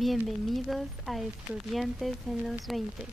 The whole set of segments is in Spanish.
Bienvenidos a Estudiantes en los 20.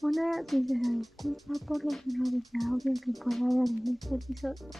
Una sincera disculpa por los errores de audio que pueda haber en este episodio.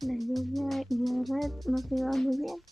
La lluvia y la red no se iban muy bien,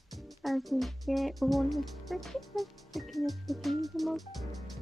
así que hubo unos pequeños, pequeños, pequeñísimos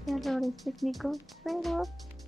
errores técnicos, pero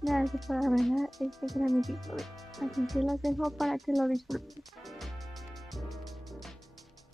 gracias por arreglar este gran episodio. Así que los dejo para que lo disfruten.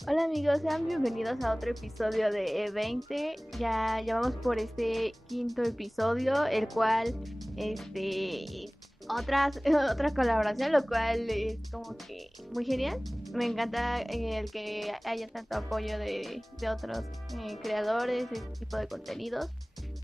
Hola amigos, sean bienvenidos a otro episodio de E20. Ya, ya vamos por este quinto episodio, el cual, este, otras, otra colaboración, lo cual es como que muy genial. Me encanta eh, el que haya tanto apoyo de, de otros eh, creadores, este tipo de contenidos.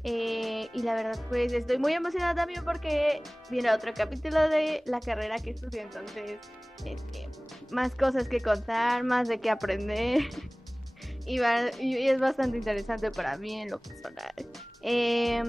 Eh, y la verdad, pues estoy muy emocionada también porque viene otro capítulo de la carrera que estudio. Entonces, este, más cosas que contar, más de qué aprender. y, y, es bastante interesante para mí en lo personal. Eh,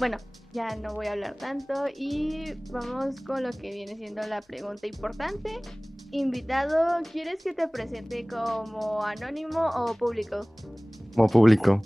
bueno, ya no voy a hablar tanto y vamos con lo que viene siendo la pregunta importante. Invitado, ¿quieres que te presente como anónimo o público? Como público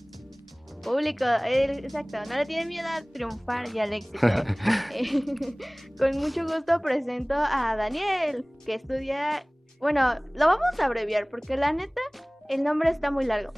público, exacto, no le tiene miedo a triunfar y al éxito. Con mucho gusto presento a Daniel, que estudia, bueno, lo vamos a abreviar porque la neta, el nombre está muy largo.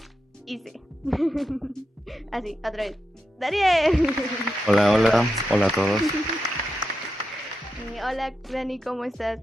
Y sí. Así, otra vez. Daniel. Hola, hola, hola a todos. hola, Dani, ¿cómo estás?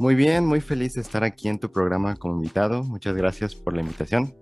Muy bien, muy feliz de estar aquí en tu programa como invitado. Muchas gracias por la invitación.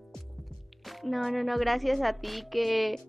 No, no, no, gracias a ti que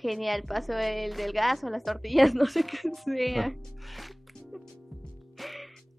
genial pasó el del gas o las tortillas, no sé qué sea.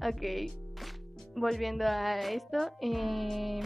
ok, volviendo a esto. Eh,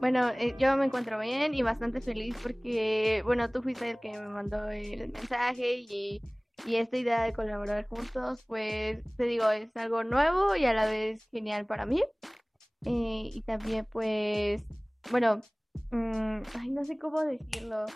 bueno, eh, yo me encuentro bien y bastante feliz porque, bueno, tú fuiste el que me mandó el mensaje y, y esta idea de colaborar juntos, pues te digo, es algo nuevo y a la vez genial para mí. Eh, y también, pues, bueno, Mm, ay, no sé cómo decirlo.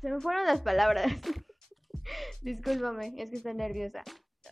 Se me fueron las palabras. Discúlpame, es que estoy nerviosa.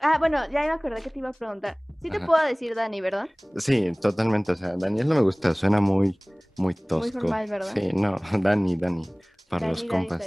Ah, bueno, ya me acordé que te iba a preguntar. Sí te puedo decir Dani, ¿verdad? Sí, totalmente. O sea, Daniel no me gusta, suena muy, muy tosco. Muy formal, ¿verdad? Sí, no, Dani, Dani, para los compas.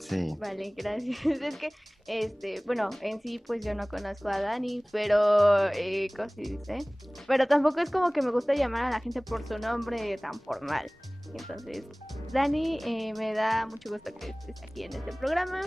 Sí. Vale, gracias. Es que, este, bueno, en sí, pues yo no conozco a Dani, pero, eh, ¿cómo dice? Pero tampoco es como que me gusta llamar a la gente por su nombre tan formal. Entonces, Dani, eh, me da mucho gusto que estés aquí en este programa.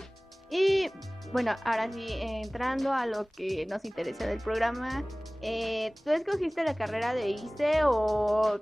Y bueno, ahora sí, entrando a lo que nos interesa del programa, eh, ¿tú escogiste la carrera de ICE o,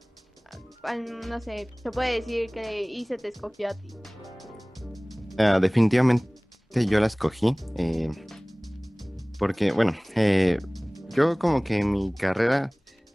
no sé, se puede decir que ICE te escogió a ti? Ah, definitivamente yo la escogí eh, porque, bueno, eh, yo como que mi carrera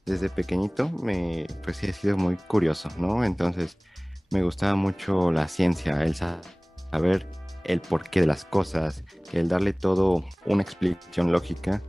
desde pequeñito me, pues sí, he sido muy curioso, ¿no? Entonces me gustaba mucho la ciencia, el saber el porqué de las cosas, el darle todo una explicación lógica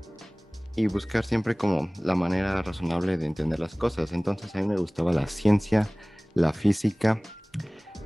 y buscar siempre como la manera razonable de entender las cosas. Entonces a mí me gustaba la ciencia, la física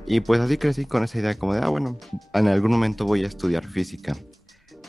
y pues así crecí con esa idea como de, ah, bueno, en algún momento voy a estudiar física.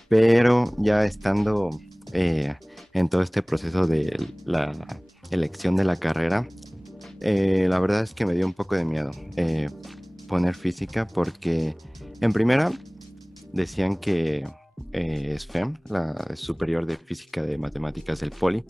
Pero ya estando eh, en todo este proceso de la elección de la carrera, eh, la verdad es que me dio un poco de miedo eh, poner física porque en primera decían que es FEM, la superior de física de matemáticas del Poli,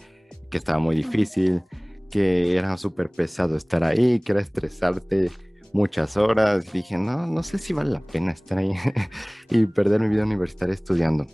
que estaba muy difícil, que era súper pesado estar ahí, que era estresarte muchas horas. Dije, no, no sé si vale la pena estar ahí y perder mi vida universitaria estudiando.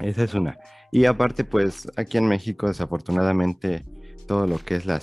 Esa es una. Y aparte, pues aquí en México, desafortunadamente, todo lo que es la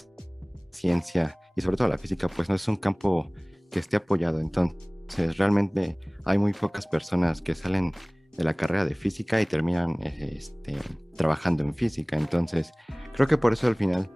ciencia y sobre todo la física, pues no es un campo que esté apoyado. Entonces, realmente hay muy pocas personas que salen de la carrera de física y terminan este, trabajando en física. Entonces, creo que por eso al final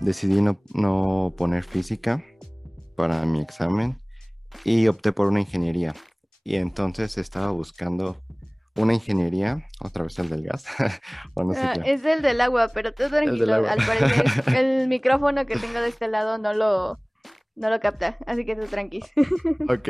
decidí no, no poner física para mi examen y opté por una ingeniería. Y entonces estaba buscando una ingeniería, otra vez el del gas. Ah, es el del agua, pero tú tranquilo, al parecer el micrófono que tengo de este lado no lo, no lo capta, así que tú tranquilo. ok,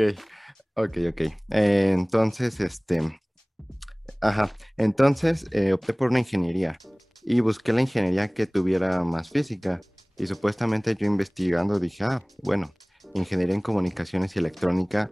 ok, ok. Eh, entonces, este, ajá, entonces eh, opté por una ingeniería. y busqué la ingeniería que tuviera más física. Y supuestamente yo investigando dije, ah, bueno, ingeniería en comunicaciones y electrónica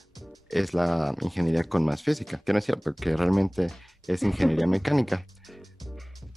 es la ingeniería con más física, que no es cierto, que realmente es ingeniería mecánica.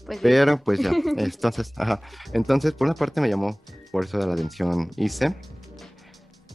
Pues. Pero pues ya, entonces, ajá. Entonces, por una parte me llamó por eso de la atención ICE.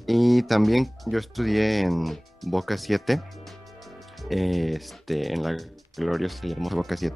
Y también yo estudié en Boca 7, este, en la gloriosa y hermosa Boca 7.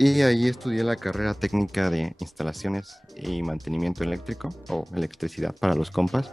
Y ahí estudié la carrera técnica de instalaciones y mantenimiento eléctrico o electricidad para los compas.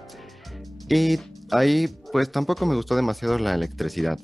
Y ahí pues tampoco me gustó demasiado la electricidad,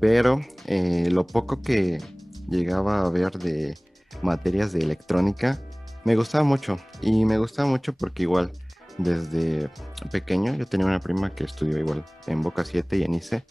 pero eh, lo poco que llegaba a ver de materias de electrónica me gustaba mucho. Y me gustaba mucho porque igual desde pequeño yo tenía una prima que estudió igual en Boca 7 y en ICE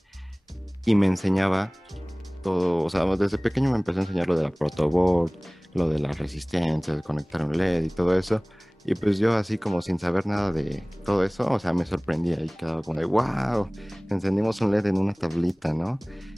y me enseñaba todo, o sea, desde pequeño me empezó a enseñar lo de la protoboard, lo de las resistencias, conectar un LED y todo eso. Y pues yo así como sin saber nada de todo eso, o sea, me sorprendía y quedaba como de, wow, encendimos un LED en una tablita, ¿no?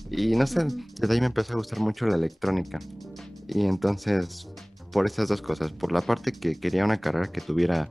Y no sé, desde ahí me empezó a gustar mucho la electrónica. Y entonces, por estas dos cosas, por la parte que quería una carrera que tuviera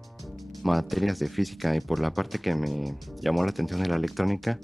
materias de física y por la parte que me llamó la atención de la electrónica,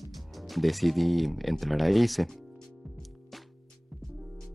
decidí entrar a ICE.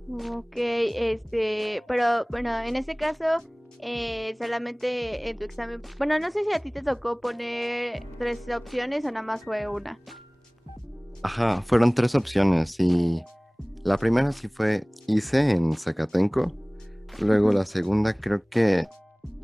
Ok, este, pero bueno, en este caso, eh, solamente en tu examen, bueno, no sé si a ti te tocó poner tres opciones o nada más fue una. Ajá, fueron tres opciones y la primera sí fue ICE en Zacatenco, luego la segunda creo que,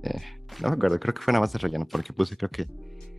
eh, no me acuerdo, creo que fue nada más de relleno porque puse creo que,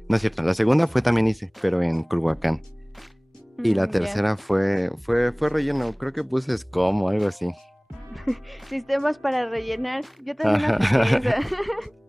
no es cierto, la segunda fue también ICE, pero en Culhuacán. Y la Mm, tercera fue, fue, fue relleno, creo que puse SCOM o algo así. Sistemas para rellenar. Yo también.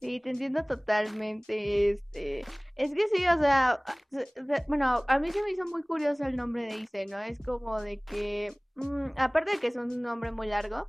Sí, te entiendo totalmente. Este, es que sí, o sea, bueno, a mí se me hizo muy curioso el nombre de Ice, ¿no? Es como de que, mm, aparte de que es un nombre muy largo,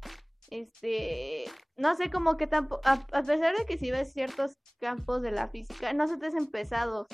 este, no sé, como que tampoco, a, a pesar de que si ves ciertos campos de la física, no se te hacen pesados.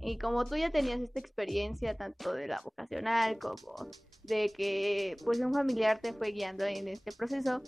Y como tú ya tenías esta experiencia tanto de la vocacional como de que pues un familiar te fue guiando en este proceso,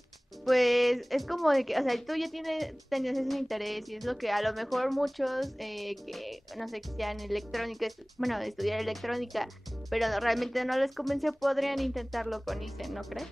pues es como de que, o sea, tú ya tienes, tenías ese interés y es lo que a lo mejor muchos eh, que, no sé, quisieran electrónica, bueno, estudiar electrónica, pero realmente no les convenció, podrían intentarlo con ICE, ¿no crees?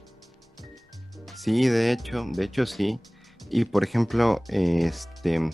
Sí, de hecho, de hecho sí. Y por ejemplo, este,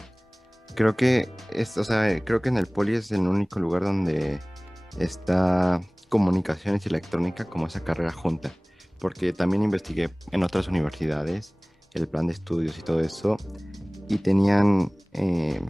creo que es, o sea, creo que en el Poli es el único lugar donde está comunicaciones y electrónica como esa carrera junta. Porque también investigué en otras universidades el plan de estudios y todo eso. Y tenían, eh,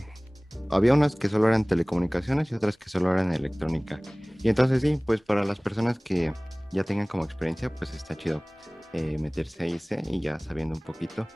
había unas que solo eran telecomunicaciones y otras que solo eran electrónica. Y entonces sí, pues para las personas que ya tengan como experiencia, pues está chido eh, meterse a ICE y ya sabiendo un poquito.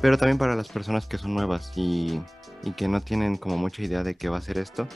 Pero también para las personas que son nuevas y, y que no tienen como mucha idea de qué va a ser esto,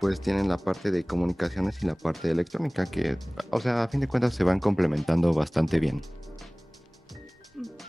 pues tienen la parte de comunicaciones y la parte de electrónica que, o sea, a fin de cuentas se van complementando bastante bien.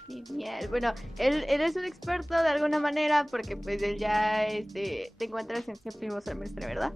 Genial. Bueno, él, él es un experto de alguna manera porque pues él ya este, te encuentras en séptimo semestre, ¿verdad?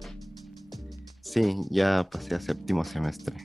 Sí, ya pasé a séptimo semestre.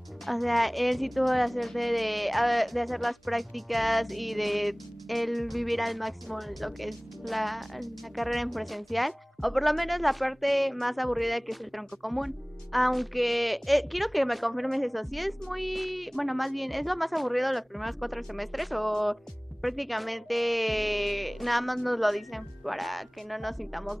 O sea, él sí tuvo la suerte de, de hacer las prácticas y de él vivir al máximo lo que es la, la carrera en presencial, o por lo menos la parte más aburrida que es el tronco común. Aunque eh, quiero que me confirmes eso, si es muy, bueno, más bien, ¿es lo más aburrido los primeros cuatro semestres o prácticamente nada más nos lo dicen para que no nos sintamos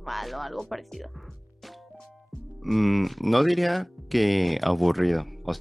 mal o algo parecido? Mm, no diría que aburrido. O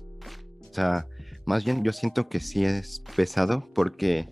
sea, más bien yo siento que sí es pesado porque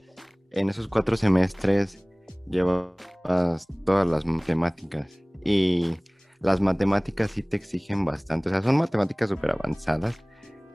en esos cuatro semestres llevas todas las matemáticas y las matemáticas sí te exigen bastante. O sea, son matemáticas súper avanzadas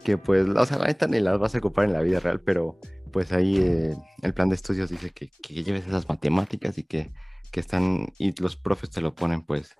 que pues, o sea, la neta las vas a ocupar en la vida real, pero pues ahí eh, el plan de estudios dice que, que lleves esas matemáticas y que, que están, y los profes te lo ponen pues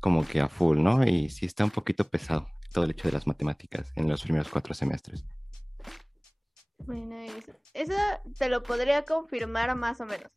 como que a full, ¿no? Y sí está un poquito pesado todo el hecho de las matemáticas en los primeros cuatro semestres. Bueno, eso, eso te lo podría confirmar más o menos.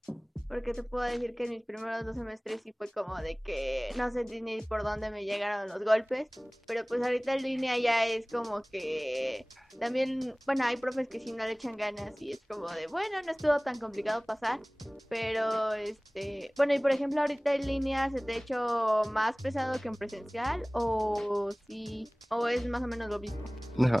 Porque te puedo decir que en mis primeros dos semestres sí fue como de que no sentí ni por dónde me llegaron los golpes, pero pues ahorita en línea ya es como que también, bueno, hay profes que sí no le echan ganas y es como de, bueno, no estuvo tan complicado pasar, pero este, bueno, y por ejemplo ahorita en línea se te ha hecho más pesado que en presencial o sí, o es más o menos lo mismo. No,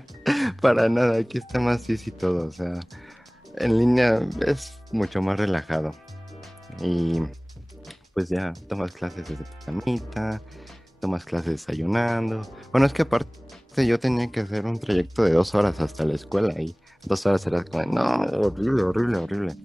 para nada, aquí está más y todo, o sea, en línea es mucho más relajado. Y pues ya tomas clases desde tu tomas clases desayunando. Bueno, es que aparte yo tenía que hacer un trayecto de dos horas hasta la escuela y dos horas era como, no, horrible, horrible, horrible.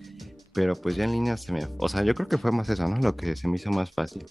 Pero pues ya en línea se me... O sea, yo creo que fue más eso, ¿no? Lo que se me hizo más fácil.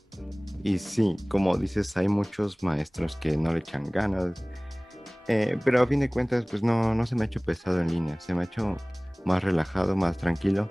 Y sí, como dices, hay muchos maestros que no le echan ganas. Eh, pero a fin de cuentas, pues no, no se me ha hecho pesado en línea. Se me ha hecho más relajado, más tranquilo.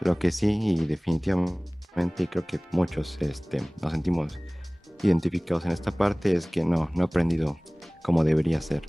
Lo que sí, y definitivamente creo que muchos este, nos sentimos identificados en esta parte, es que no, no he aprendido como debería ser.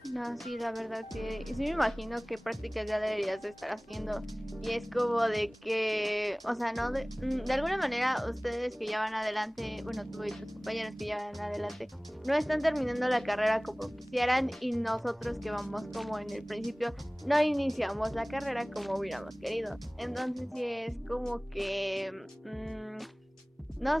No, sí, la verdad que sí me imagino qué prácticas ya deberías de estar haciendo. Y es como de que, o sea, no, de, mm, de, alguna manera ustedes que ya van adelante, bueno, tú y tus compañeros que ya van adelante, no están terminando la carrera como quisieran y nosotros que vamos como en el principio, no iniciamos la carrera como hubiéramos querido. Entonces sí es como que, mmm, no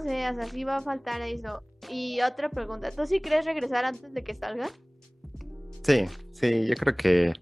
sé, o sea, sí va a faltar eso. Y otra pregunta, ¿tú sí crees regresar antes de que salga? Sí, sí, yo creo que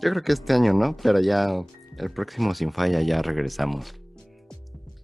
yo creo que este año, ¿no? Pero ya el próximo sin falla ya regresamos.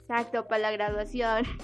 Exacto, para la graduación.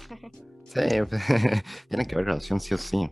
Sí, tiene que haber graduación sí o sí.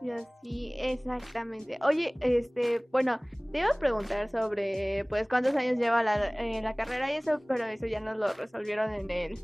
Yo sí, exactamente. Oye, este, bueno, te iba a preguntar sobre, pues, cuántos años lleva la, eh, la carrera y eso, pero eso ya nos lo resolvieron en el,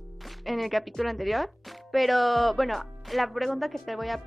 en el capítulo anterior. Pero, bueno, la pregunta que te voy a,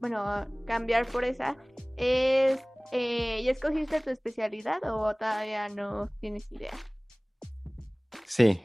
bueno, cambiar por esa es, eh, ¿ya escogiste tu especialidad o todavía no tienes idea? Sí,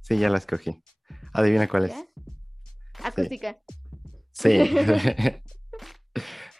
sí, ya la escogí. Adivina cuál es. Acústica. Sí.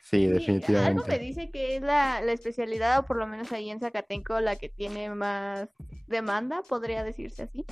sí, definitivamente. algo me dice que es la, la, especialidad, o por lo menos ahí en Zacatenco, la que tiene más demanda, podría decirse así.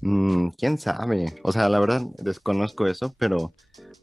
Mm, ¿Quién sabe? O sea, la verdad desconozco eso, pero,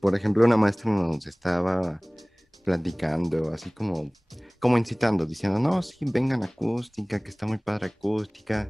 por ejemplo, una maestra nos estaba platicando, así como, como incitando, diciendo, no, sí, vengan acústica, que está muy padre acústica,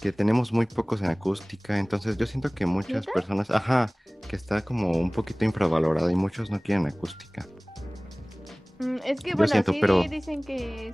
que tenemos muy pocos en acústica, entonces yo siento que muchas personas, ajá, que está como un poquito infravalorada y muchos no quieren acústica. Mm, es que, bueno, sí dicen que,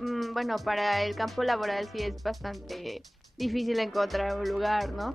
mm, bueno, para el campo laboral sí es bastante difícil encontrar un lugar, ¿no?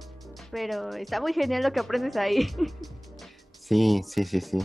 Pero está muy genial lo que aprendes ahí. Sí, sí, sí, sí.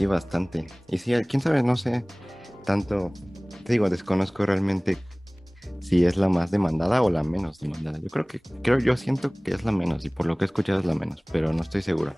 Sí, bastante. Y sí, quién sabe, no sé tanto, te digo, desconozco realmente si es la más demandada o la menos demandada. Yo creo que, creo, yo siento que es la menos y por lo que he escuchado es la menos, pero no estoy seguro.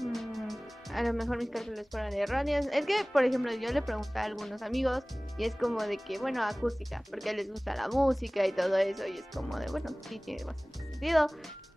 Mm, a lo mejor mis cálculos fueron erróneos. Es que, por ejemplo, yo le pregunté a algunos amigos y es como de que, bueno, acústica, porque les gusta la música y todo eso y es como de, bueno, sí tiene bastante sentido.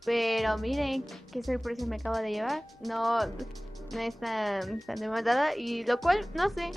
Pero miren qué sorpresa me acabo de llevar. No, no es tan, demandada y lo cual, no sé,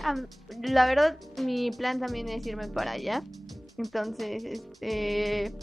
la verdad mi plan también es irme para allá. Entonces, este,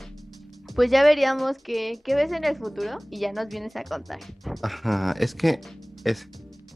pues ya veríamos qué, qué ves en el futuro y ya nos vienes a contar. Ajá, es que es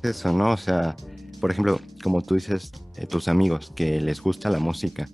eso, ¿no? O sea, por ejemplo, como tú dices, eh, tus amigos que les gusta la música,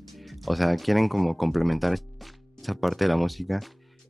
o sea, quieren como complementar esa parte de la música,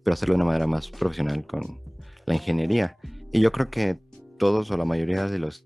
pero hacerlo de una manera más profesional con la ingeniería. Y yo creo que todos o la mayoría de los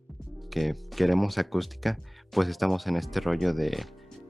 que queremos acústica, pues estamos en este rollo de,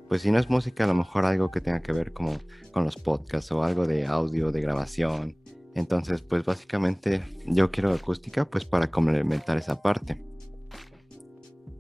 pues si no es música, a lo mejor algo que tenga que ver como con los podcasts o algo de audio, de grabación. Entonces, pues básicamente yo quiero acústica pues para complementar esa parte.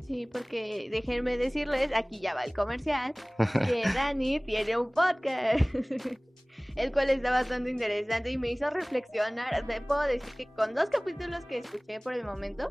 Sí, porque déjenme decirles, aquí ya va el comercial, que Dani tiene un podcast. el cual está bastante interesante y me hizo reflexionar. Te puedo decir que con dos capítulos que escuché por el momento,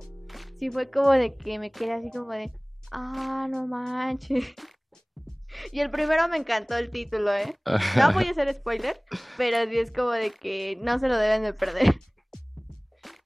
sí fue como de que me quedé así como de, ah, no manches. Y el primero me encantó el título, ¿eh? No voy a hacer spoiler, pero sí es como de que no se lo deben de perder.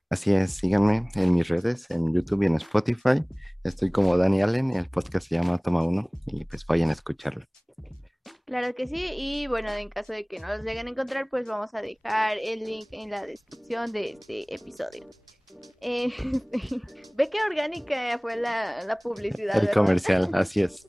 Así es, síganme en mis redes, en YouTube y en Spotify. Estoy como Dani Allen y el podcast se llama Toma Uno y pues vayan a escucharlo. Claro que sí, y bueno, en caso de que no los lleguen a encontrar, pues vamos a dejar el link en la descripción de este episodio. Eh, Ve qué orgánica fue la, la publicidad. El ¿verdad? comercial, así es.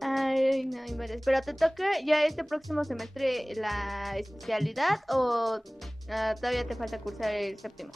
Ay, no, inventes. Pero te toca ya este próximo semestre la especialidad o ah, todavía te falta cursar el séptimo.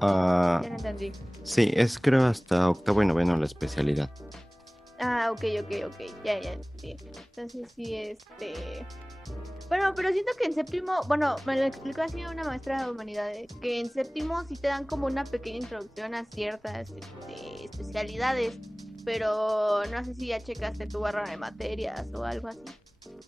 Ah, Ya no entendí. sí, es creo hasta octavo y noveno la especialidad. Ah, ok, ok, ok. Ya, ya, sí. Entonces sí, este... Bueno, pero siento que en séptimo, bueno, me lo explicó así una maestra de humanidades, que en séptimo sí te dan como una pequeña introducción a ciertas este, especialidades, pero no sé si ya checaste tu barra de materias o algo así.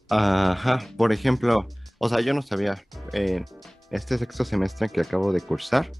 Ajá, por ejemplo, o sea, yo no sabía, eh, este sexto semestre que acabo de cursar,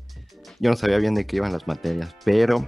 yo no sabía bien de qué iban las materias, pero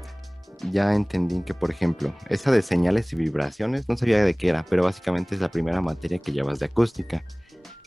ya entendí que, por ejemplo, esa de señales y vibraciones, no sabía de qué era, pero básicamente es la primera materia que llevas de acústica.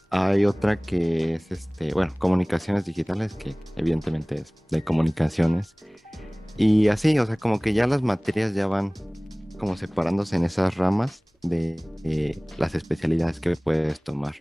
Hay otra que es, este, bueno, comunicaciones digitales, que evidentemente es de comunicaciones. Y así, o sea, como que ya las materias ya van como separándose en esas ramas de eh, las especialidades que puedes tomar.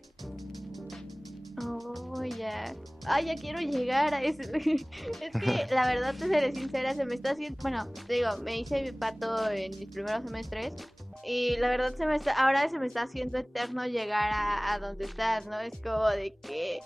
Ay, ya quiero llegar a ese. es que la verdad, te seré sincera, se me está haciendo. Bueno, te digo, me hice mi pato en mis primeros semestres. Y la verdad, se me está. Ahora se me está haciendo eterno llegar a, a donde estás, ¿no? Es como de que.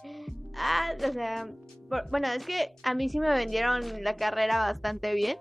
Ah, o sea. por- bueno, es que a mí sí me vendieron la carrera bastante bien.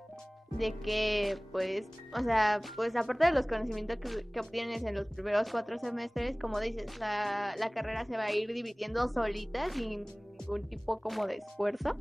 De que, pues, o sea, pues aparte de los conocimientos que, que obtienes en los primeros cuatro semestres, como dices, la, la carrera se va a ir dividiendo solita sin ningún tipo como de esfuerzo.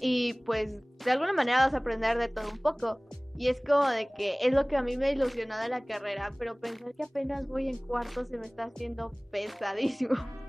Y pues de alguna manera vas a aprender de todo un poco. Y es como de que es lo que a mí me ilusionó de la carrera, pero pensar que apenas voy en cuarto se me está haciendo pesadísimo.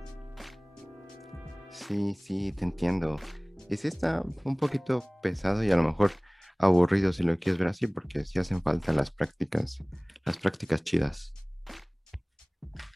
Sí, sí, te entiendo. Sí está un poquito pesado y a lo mejor aburrido si lo quieres ver así, porque sí hacen falta las prácticas, las prácticas chidas.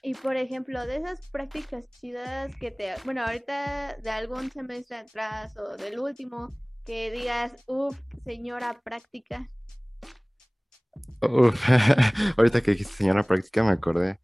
Y por ejemplo, de esas prácticas chidas que te, bueno, ahorita de algún semestre atrás o del último, que digas, uff, señora práctica. Uf, ahorita que dijiste señora práctica me acordé.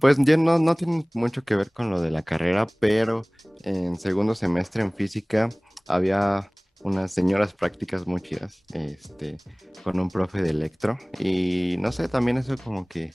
Pues ya no, no tiene mucho que ver con lo de la carrera, pero en segundo semestre en física había unas señoras prácticas muy chidas, este, con un profe de electro. Y no sé, también eso como que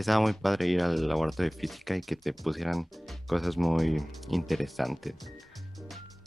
estaba muy padre ir al laboratorio de física y que te pusieran cosas muy interesantes.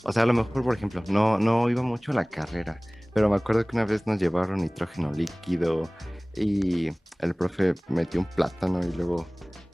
O sea, a lo mejor, por ejemplo, no, no iba mucho a la carrera, pero me acuerdo que una vez nos llevaron nitrógeno líquido y el profe metió un plátano y luego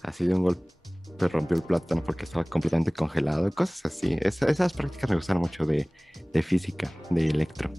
así de un golpe rompió el plátano porque estaba completamente congelado, cosas así. Esa- esas prácticas me gustaron mucho de, de física, de electro.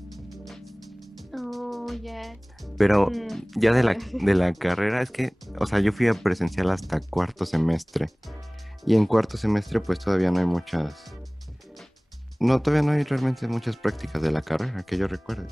Pero Mm. ya de la, de la carrera es que, o sea, yo fui a presencial hasta cuarto semestre. Y en cuarto semestre pues todavía no hay muchas... No, todavía no hay realmente muchas prácticas de la carrera que yo recuerde.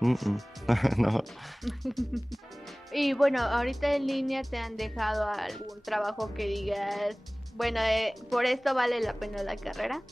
Mm, mm. no, Y bueno, ahorita en línea te han dejado algún trabajo que digas, bueno, eh, por esto vale la pena la carrera.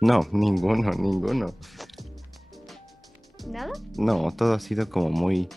no, ninguno, ninguno. ¿Nada? No, todo ha sido como muy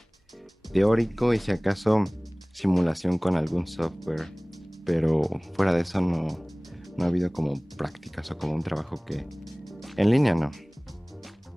teórico y si acaso simulación con algún software. Pero fuera de eso no, no ha habido como prácticas o como un trabajo que... En línea no.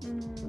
Mm.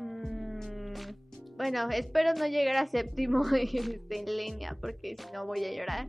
Mm, bueno, espero no llegar a séptimo este, en línea porque si no voy a llorar.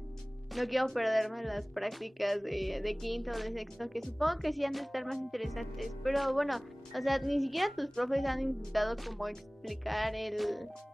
No quiero perderme las prácticas de, quinto o de sexto, que supongo que sí han de estar más interesantes. Pero bueno, o sea, ni siquiera tus profes han intentado como explicar el,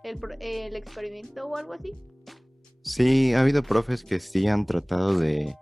el, el experimento o algo así. Sí, ha habido profes que sí han tratado de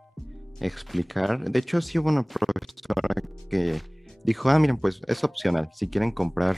explicar. De hecho, sí hubo una profesora que dijo, ah, miren, pues es opcional. Si quieren comprar,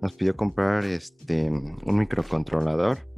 nos pidió comprar este un microcontrolador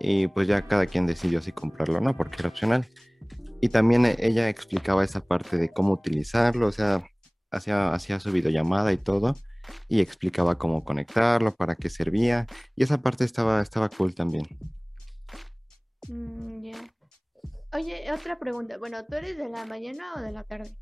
y pues ya cada quien decidió si comprarlo o no, porque era opcional. Y también eh, ella explicaba esa parte de cómo utilizarlo, o sea, hacía, hacía su videollamada y todo, y explicaba cómo conectarlo, para qué servía, y esa parte estaba, estaba cool también. Mm. Oye, otra pregunta. Bueno, ¿tú eres de la mañana o de la tarde?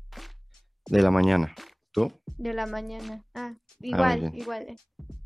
De la mañana. ¿Tú? De la mañana. Ah, igual, bien. igual.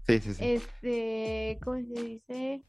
Sí, sí, sí. Este, ¿cómo se dice?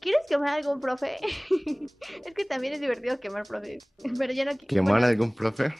¿Quieres quemar a algún profe? es que también es divertido quemar profes. Pero yo no quiero. ¿Quemar bueno, a algún profe?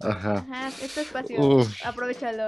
Ajá. Ajá, este espacio. Uf. Aprovechalo.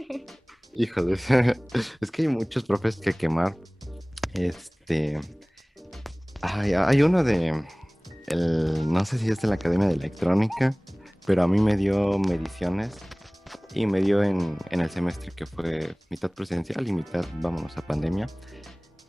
Híjole, es que hay muchos profes que quemar. Este. Ay, hay uno de. El, no sé si es de la Academia de Electrónica, pero a mí me dio mediciones y me dio en, en el semestre que fue mitad presencial y mitad vámonos a pandemia.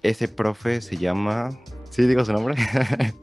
Ese profe se llama. ¿Sí digo su nombre?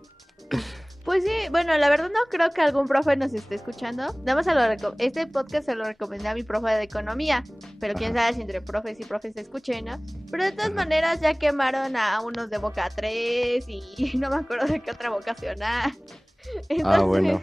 Pues sí, bueno, la verdad no creo que algún profe nos esté escuchando. Nada más se lo reco- este podcast se lo recomendé a mi profe de economía, pero quién Ajá. sabe si entre profes y profes se escuchen, ¿no? Pero de todas Ajá. maneras ya quemaron a unos de Boca 3 y no me acuerdo de qué otra vocacional. Ah, bueno.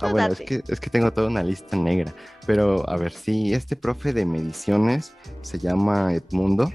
Ah, bueno, es que, es que tengo toda una lista negra. Pero a ver, sí, este profe de mediciones se llama Edmundo.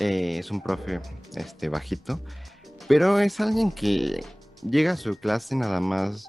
Eh, es un profe este, bajito. Pero es alguien que llega a su clase nada más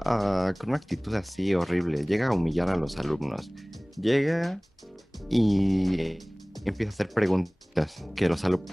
ah, con una actitud así horrible. Llega a humillar a los alumnos. Llega y empieza a hacer preguntas que los alumnos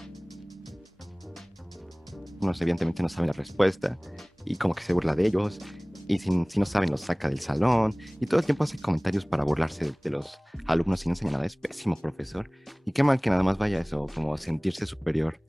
evidentemente no saben la respuesta y como que se burla de ellos y si, si no saben los saca del salón y todo el tiempo hace comentarios para burlarse de, de los alumnos y no enseña nada, es pésimo profesor y qué mal que nada más vaya eso, como sentirse superior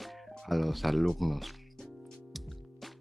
a los alumnos.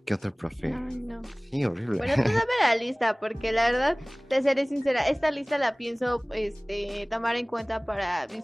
¿Qué otro profe? Ay, no. Sí, horrible. Bueno, tú dame la lista, porque la verdad, te seré sincera, esta lista la pienso este, tomar en cuenta para mis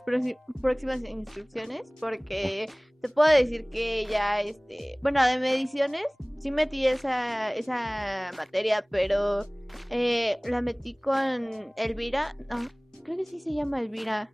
próximas instrucciones, porque te puedo decir que ya, este, bueno, de mediciones, sí metí esa, esa materia, pero eh, la metí con Elvira, no, creo que sí se llama Elvira,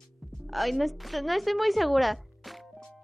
ay, no, no estoy muy segura.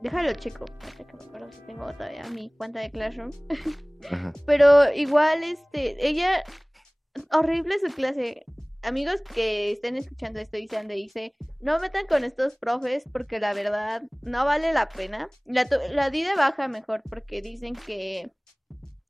Déjalo checo, hasta que me acuerdo si tengo todavía mi cuenta de Classroom. Pero igual, este, ella, horrible su clase. Amigos que estén escuchando esto y sean de no metan con estos profes porque la verdad no vale la pena. La, la di de baja mejor porque dicen que,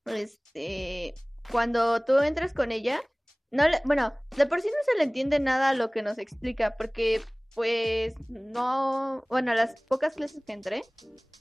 este, cuando tú entras con ella, no le- bueno, de por sí no se le entiende nada a lo que nos explica porque, pues, no, bueno, las pocas clases que entré,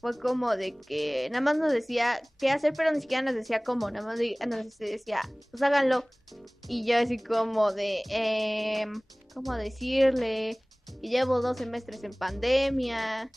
fue como de que nada más nos decía qué hacer, pero ni siquiera nos decía cómo, nada más nos decía, pues háganlo. Y yo así como de, em, ¿cómo decirle? Que llevo dos semestres en pandemia,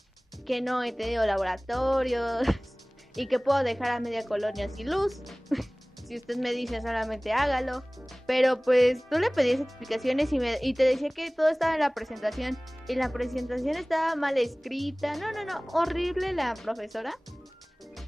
que no he tenido laboratorios y que puedo dejar a media colonia sin luz. si usted me dice solamente hágalo. Pero pues tú le pedías explicaciones y, me, y te decía que todo estaba en la presentación. Y la presentación estaba mal escrita. No, no, no. Horrible la profesora.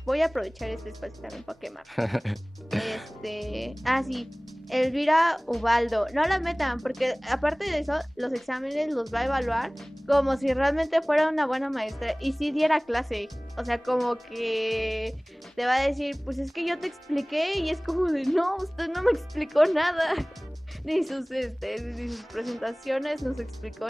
Voy a aprovechar este espacio también para quemar. Este. Ah, sí. Elvira Ubaldo. No la metan, porque aparte de eso, los exámenes los va a evaluar como si realmente fuera una buena maestra y si diera clase. O sea, como que te va a decir, pues es que yo te expliqué y es como de, no, usted no me explicó nada. ni sus, este, ni sus presentaciones nos explicó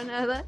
nada.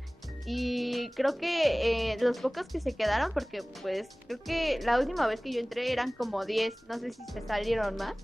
Y creo que eh, los pocos que se quedaron, porque pues creo que la última vez que yo entré eran como 10, no sé si se salieron más.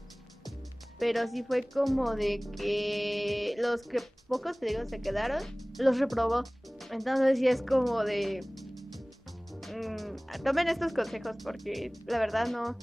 Pero sí fue como de que los que pocos, te digo, se quedaron, los reprobó. Entonces sí es como de... mm, tomen estos consejos porque la verdad no,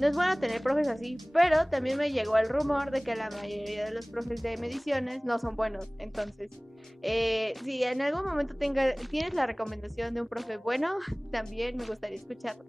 no es bueno tener profes así. Pero también me llegó el rumor de que la mayoría de los profes de mediciones no son buenos. Entonces, eh, si en algún momento tenga, tienes la recomendación de un profe bueno, también me gustaría escucharlo.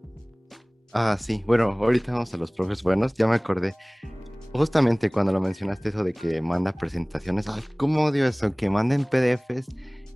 Ah, sí, bueno, ahorita vamos a los profes buenos, ya me acordé. Justamente cuando lo mencionaste eso de que manda presentaciones, ay, ¿cómo odio eso? Que manden PDFs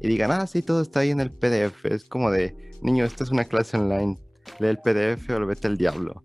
y digan, ah, sí, todo está ahí en el PDF. Es como de, niño, esto es una clase online, lee el PDF o lo vete al diablo.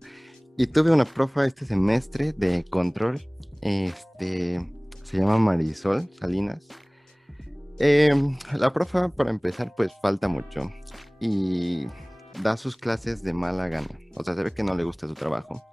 Y tuve una profa este semestre de control, este, se llama Marisol Salinas. Em, la profa, para empezar, pues falta mucho y da sus clases de mala gana. O sea, se ve que no le gusta su trabajo.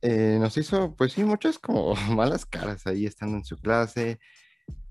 Eh, nos hizo, pues sí, muchas como malas caras ahí estando en su clase.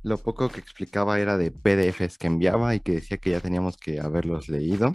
Lo poco que explicaba era de PDFs que enviaba y que decía que ya teníamos que haberlos leído.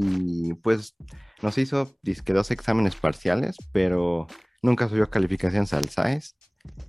Y pues nos hizo disque dos exámenes parciales, pero nunca subió calificaciones al SAES.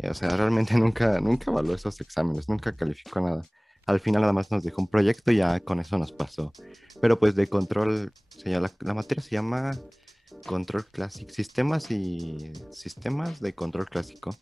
O sea, realmente nunca, nunca evaluó esos exámenes, nunca calificó nada. Al final nada más nos dejó un proyecto y ya con eso nos pasó. Pero pues de control, se llama- la, materia se llama control clásico, sistemas y sistemas de control clásico.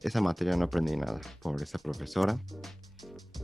Esa materia no aprendí nada por esa profesora.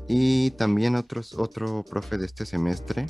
Y también otros, otro profe de este semestre,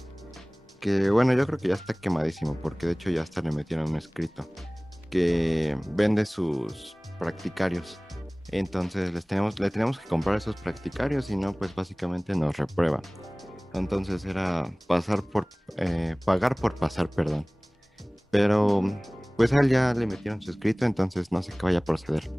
que bueno, yo creo que ya está quemadísimo, porque de hecho ya hasta le metieron un escrito, que vende sus practicarios. Entonces les le tenemos que comprar esos practicarios y no, pues básicamente nos reprueba. Entonces era pasar por, eh, pagar por pasar, perdón. Pero pues a él ya le metieron su escrito, entonces no sé qué vaya a proceder.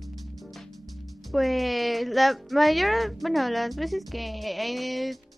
Pues la mayor, bueno, las veces que he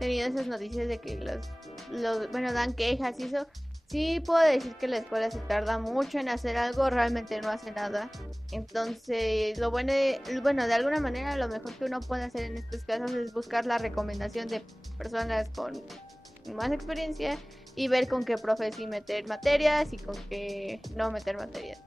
tenido esas noticias de que los, bueno, dan quejas y eso, sí puedo decir que la escuela se tarda mucho en hacer algo, realmente no hace nada. Entonces, lo bueno, bueno, de alguna manera lo mejor que uno puede hacer en estos casos es buscar la recomendación de personas con más experiencia y ver con qué profes sí meter materias y con qué no meter materias.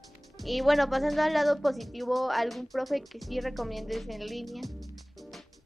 Y bueno, pasando al lado positivo, ¿algún profe que sí recomiendes en línea?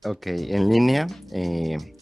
Ok, en línea, eh,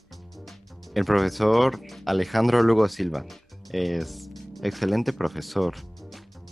el profesor Alejandro Lugo Silva es excelente profesor.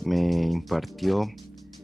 Me impartió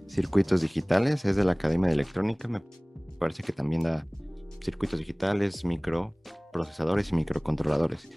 circuitos digitales, es de la Academia de Electrónica, me parece que también da circuitos digitales, microprocesadores y microcontroladores.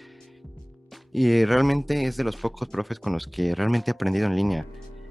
Y realmente es de los pocos profes con los que realmente he aprendido en línea.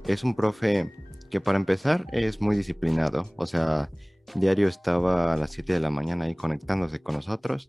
Es un profe que para empezar es muy disciplinado, o sea, diario estaba a las 7 de la mañana ahí conectándose con nosotros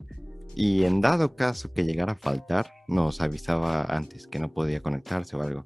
y en dado caso que llegara a faltar, nos avisaba antes que no podía conectarse o algo.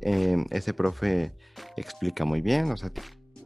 Em, ese profe explica muy bien, o sea,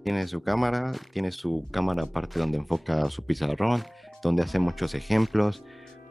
tiene su cámara, tiene su cámara aparte donde enfoca su pizarrón, donde hace muchos ejemplos.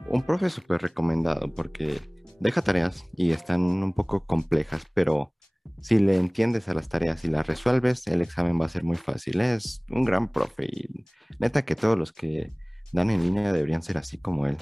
Un profe súper recomendado porque deja tareas y están un poco complejas, pero si le entiendes a las tareas y las resuelves, el examen va a ser muy fácil. Es un gran profe y neta que todos los que dan en línea deberían ser así como él.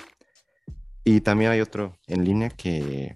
Y también hay otro en línea que,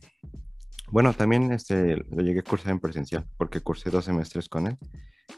bueno, también este, lo llegué a cursar en presencial porque cursé dos semestres con él,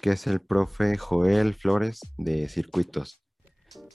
que es el profe Joel Flores de circuitos.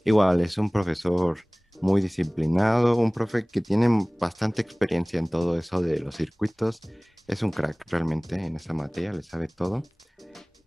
Igual, es un profesor muy disciplinado, un profe que tiene bastante experiencia en todo eso de los circuitos. Es un crack realmente en esa materia, le sabe todo.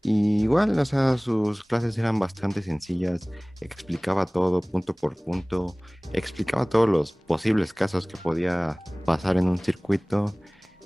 Y igual, o sea, sus clases eran bastante sencillas, explicaba todo punto por punto, explicaba todos los posibles casos que podía pasar en un circuito.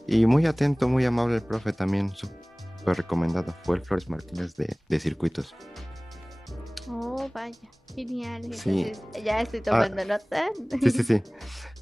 Y muy atento, muy amable el profe también, súper recomendado. Fue el Flores Martínez de, de circuitos. Oh, vaya, genial. Entonces, ya estoy tomando ah, nota. Sí, sí, sí.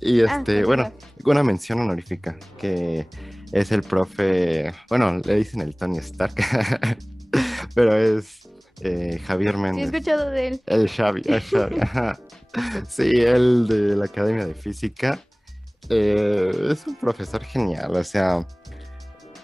Y ah, este, bueno, una mención honorífica, que es el profe, bueno, le dicen el Tony Stark, pero es eh, Javier Méndez. Sí, he escuchado de él. El Xavi, el Xavi Sí, él de la Academia de Física. Eh, es un profesor genial, o sea,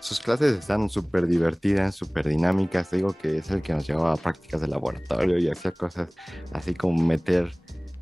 sus clases están súper divertidas, súper dinámicas. Digo que es el que nos llevaba a prácticas de laboratorio y hacía cosas así como meter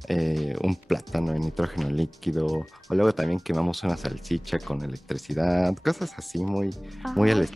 eh, un plátano en nitrógeno líquido, o luego también quemamos una salchicha con electricidad, cosas así muy, muy, al,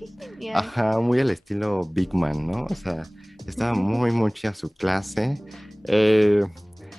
ajá, muy al estilo Big Man, ¿no? O sea, estaba muy, muy chida su clase. Eh,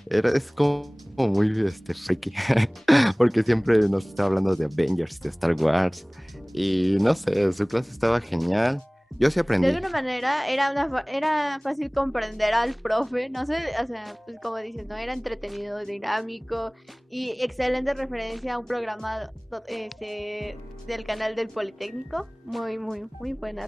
era, es como muy este, freaky, porque siempre nos estaba hablando de Avengers, de Star Wars, y no sé, su clase estaba genial. Yo sí aprendí. De alguna manera era, una, era fácil comprender al profe, no sé, o sea, pues como dices, ¿no? Era entretenido, dinámico y excelente referencia a un programa este, del canal del Politécnico. Muy, muy, muy buena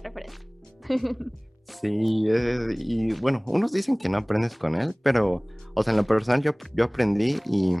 referencia. Sí, y bueno, unos dicen que no aprendes con él, pero, o sea, en lo personal yo, yo aprendí y,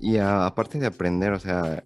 y aparte de aprender, o sea,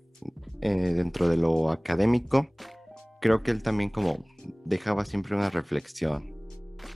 eh, dentro de lo académico, creo que él también como dejaba siempre una reflexión,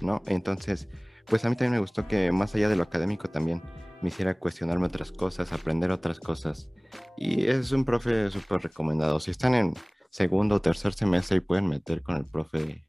¿no? Entonces, pues a mí también me gustó que más allá de lo académico también me hiciera cuestionarme otras cosas, aprender otras cosas. Y es un profe súper recomendado. Si están en segundo o tercer semestre y pueden meter con el profe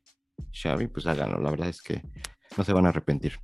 Xavi, pues háganlo. La verdad es que no se van a arrepentir.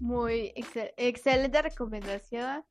Muy excelente recomendación.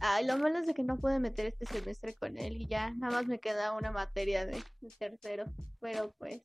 Ay, lo malo es de que no pude meter este semestre con él y ya nada más me queda una materia de, tercero. Pero pues,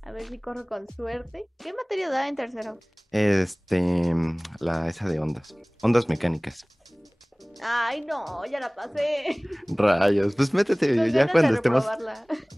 a ver si corro con suerte. ¿Qué materia da en tercero? Este, la esa de ondas, ondas mecánicas. Ay, no, ya la pasé. Rayos, pues métete, Con ya cuando estemos,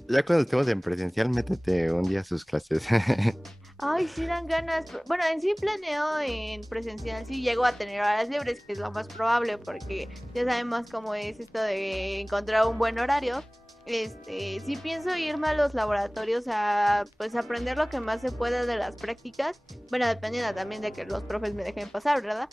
ya cuando estemos en presencial, métete un día a sus clases. Ay, sí dan ganas. Bueno, en sí planeo en presencial, sí llego a tener horas libres, que es lo más probable, porque ya sabemos cómo es esto de encontrar un buen horario. Este, sí pienso irme a los laboratorios a pues aprender lo que más se pueda de las prácticas. Bueno, dependiendo también de que los profes me dejen pasar, ¿verdad?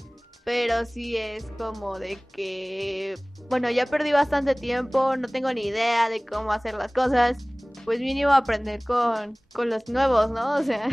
Pero sí es como de que, bueno, ya perdí bastante tiempo, no tengo ni idea de cómo hacer las cosas. Pues mínimo aprender con, con los nuevos, ¿no? O sea,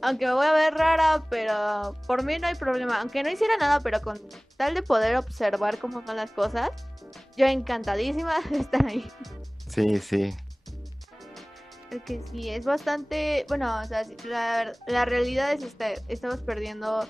aunque me voy a ver rara, pero por mí no hay problema. Aunque no hiciera nada, pero con tal de poder observar cómo son las cosas, yo encantadísima de estar ahí. Sí, sí. Porque sí, es bastante, bueno, o sea, la, la realidad es esta, estamos perdiendo,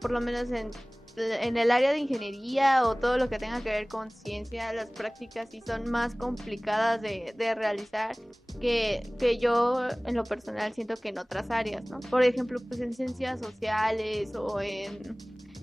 por lo menos en, en el área de ingeniería o todo lo que tenga que ver con ciencia, las prácticas sí son más complicadas de, de realizar que, que yo en lo personal siento que en otras áreas, ¿no? Por ejemplo, pues en ciencias sociales o en,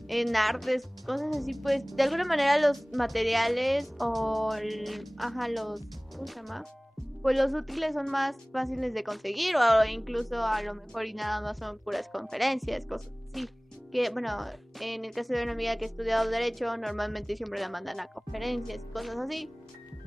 en artes, cosas así, pues de alguna manera los materiales o, ajá, los, ¿cómo se llama? pues los útiles son más fáciles de conseguir o incluso a lo mejor y nada más son puras conferencias, cosas. Que bueno, en el caso de una amiga que ha estudiado derecho, normalmente siempre la mandan a conferencias y cosas así.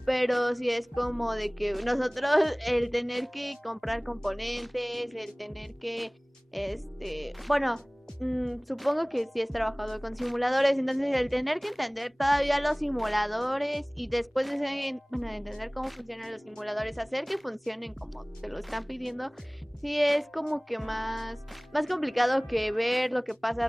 Pero sí es como de que nosotros el tener que comprar componentes, el tener que, este, bueno, mm, supongo que sí has trabajado con simuladores, entonces el tener que entender todavía los simuladores y después de ese- bueno, de entender cómo funcionan los simuladores, hacer que funcionen como te lo están pidiendo, sí es como que más, más complicado que ver lo que pasa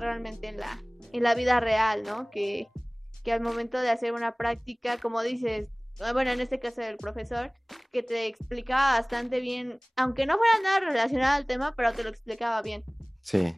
realmente en la, en la vida real, ¿no? Que, que al momento de hacer una práctica, como dices, ah, bueno, en este caso del profesor, que te explicaba bastante bien, aunque no fuera nada relacionado al tema, pero te lo explicaba bien. Sí,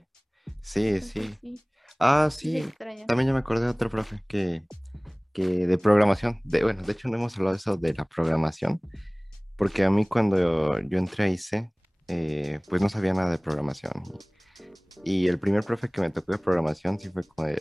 sí, sí. sí, Ah, sí también ya me acordé de otro profe que, que de programación. De, bueno, de hecho no hemos hablado de eso de la programación, porque a mí cuando yo entré a ICE, eh, pues no sabía nada de programación. Y el primer profe que me tocó de programación sí fue como de,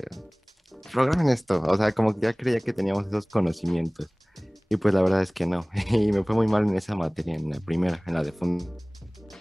programen esto. O sea, como que ya creía que teníamos esos conocimientos. Y pues la verdad es que no. Y me fue muy mal en esa materia, en la primera, en la de fun-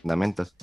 fundamentos.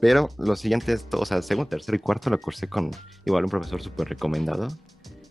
Pero los siguientes, o sea, segundo, tercero y cuarto lo cursé con igual un profesor súper recomendado,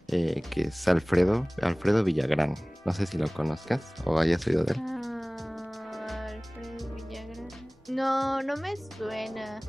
eh, que es Alfredo, Alfredo Villagrán. No sé si lo conozcas o hayas oído de él. Ah, Alfredo Villagrán. No, no me suena.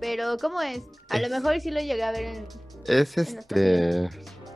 Pero, ¿cómo es? A lo mejor sí lo llegué a ver en. Es En este,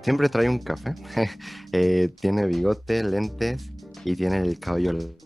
siempre trae un café, eh, tiene bigote, lentes y tiene el cabello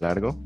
largo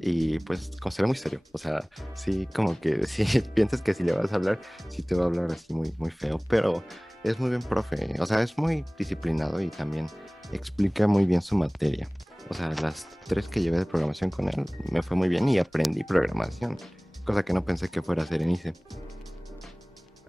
y pues como se ve muy serio. O sea, sí, como que si piensas que si le vas a hablar, sí te va a hablar así muy, muy feo, pero es muy bien profe. O sea, es muy disciplinado y también explica muy bien su materia. O sea, las tres que llevé de programación con él me fue muy bien y aprendí programación, cosa que no pensé que fuera a hacer en ICE.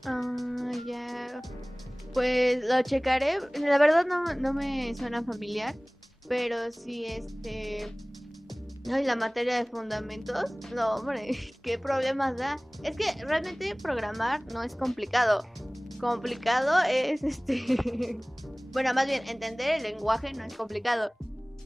Ah, ya. Pues lo checaré. La verdad no, no me suena familiar. Pero sí, este. Ay, la materia de fundamentos. No, hombre, qué problemas da. Es que realmente programar no es complicado. Complicado es este. bueno, más bien, entender el lenguaje no es complicado.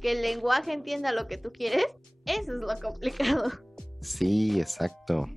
Que el lenguaje entienda lo que tú quieres, eso es lo complicado. Sí, exacto.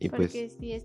Y pues, Porque sí es...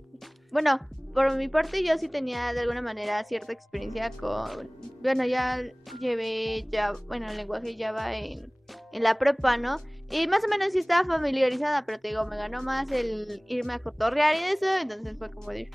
Bueno, por mi parte yo sí tenía de alguna manera cierta experiencia con... Bueno, ya llevé ya, bueno, el lenguaje Java en, en la prepa, ¿no? Y más o menos sí estaba familiarizada, pero te digo, me ganó más el irme a cotorrear y eso, entonces fue como de...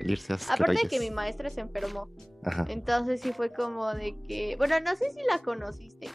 el irse a Aparte de que mi maestra se enfermó, Ajá. entonces sí fue como de que... Bueno, no sé si la conociste.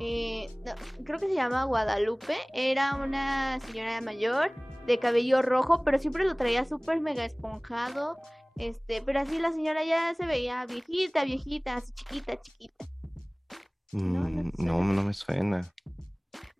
Eh, no, creo que se llama Guadalupe. Era una señora mayor de cabello rojo, pero siempre lo traía súper mega esponjado. Este, pero así la señora ya se veía viejita, viejita, así chiquita, chiquita. no Mm, No, no me suena.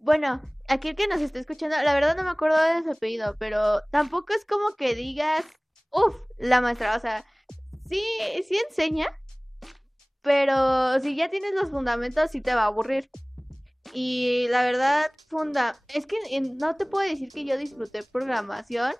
Bueno, aquí el que nos está escuchando, la verdad no me acuerdo de su apellido, pero tampoco es como que digas, uff, la maestra, o sea, sí, sí enseña, pero si ya tienes los fundamentos sí te va a aburrir. Y la verdad, funda, es que en- no te puedo decir que yo disfruté programación,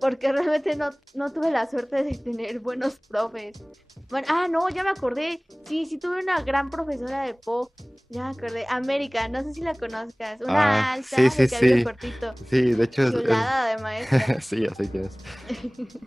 porque realmente no, no tuve la suerte de tener buenos profes. Bueno, ah, no, ya me acordé. Sí, sí tuve una gran profesora de Po. Ya me acordé. América, no sé si la conozcas. Una Ah, alta, sí, sí, sí. cortito. Sí, de hecho es... es- Chulada de maestra. sí, así que es.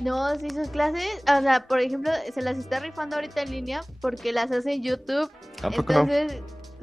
No, sí, sus clases, o sea, por ejemplo, se las está rifando ahorita en línea porque las hace en YouTube. ¿A poco no? Entonces,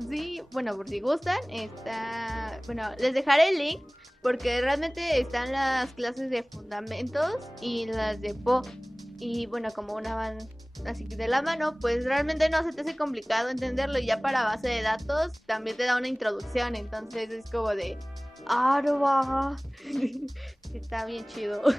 sí, bueno, por si gustan, está, bueno, les dejaré el link porque realmente están las clases de fundamentos y las de Po. Y bueno, como una van así de la mano, pues realmente no se te hace complicado entenderlo. Y ya para base de datos también te da una introducción. Entonces es como de, ah, no va. Está bien chido.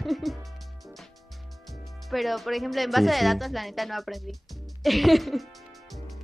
Pero, por ejemplo, en base Sí, de sí. datos, la neta no aprendí.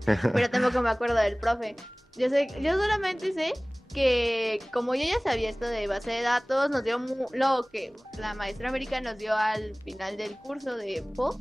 Pero tampoco me acuerdo del profe. Yo sé, yo solamente sé que como yo ya sabía esto de base de datos, nos dio lo que la maestra América nos dio al final del curso de PO.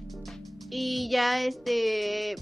Y ya este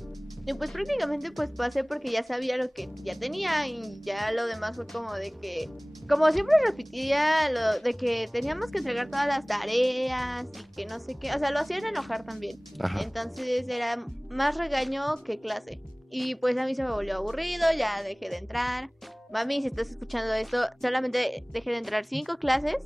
y pues prácticamente pues pasé porque ya sabía lo que ya tenía y ya lo demás fue como de que como siempre repetía lo de que teníamos que entregar todas las tareas y que no sé qué, o sea, lo hacían enojar también. Ajá. Entonces era más regaño que clase. Y pues a mí se me volvió aburrido, ya dejé de entrar. Mami, si estás escuchando esto, solamente dejé de entrar cinco clases,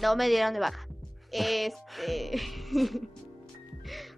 no me dieron de baja. Este.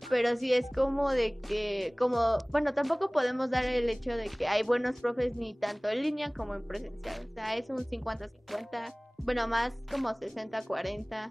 Pero sí es como de que, como, bueno, tampoco podemos dar el hecho de que hay buenos profes ni tanto en línea como en presencial. O sea, es un 50-50, bueno, más como 60-40.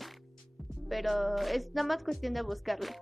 Pero es nada más cuestión de buscarle.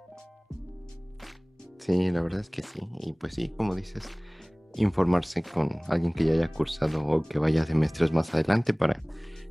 Sí, la verdad es que sí. Y pues sí, como dices, informarse con alguien que ya haya cursado o que vaya semestres más adelante para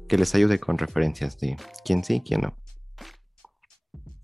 que les ayude con referencias de quién sí, quién no.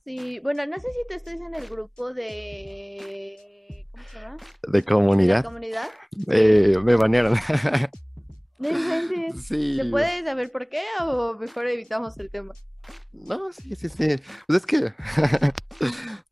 Sí, bueno, no sé si tú estás en el grupo de... ¿Cómo se llama? De ¿De la comunidad, comunidad? eh, me banearon. Sí. ¿Se puede saber por qué o mejor evitamos el tema? No, sí, sí, sí. Pues es que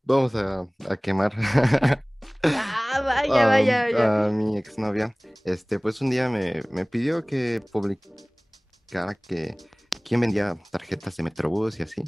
vamos a, a quemar Ah, vaya, a, vaya, vaya. a mi exnovia. Este, pues un día me, me pidió que publicara que quién vendía tarjetas de Metrobús y así.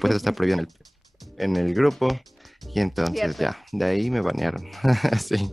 Pues está prohibido en el, en el grupo. Y entonces Cierto. ya, de ahí me banearon. sí.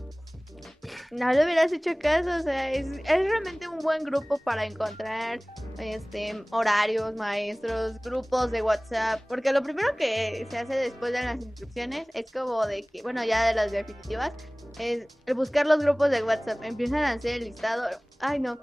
No le hubieras hecho caso, o sea, es, es realmente un buen grupo para encontrar este horarios, maestros, grupos de WhatsApp, porque lo primero que se hace después de las inscripciones es como de que, bueno, ya de las definitivas, es buscar los grupos de WhatsApp, empiezan a hacer el listado. Ay, no.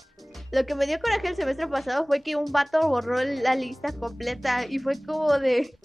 Lo que me dio coraje el semestre pasado fue que un vato borró la lista completa y fue como de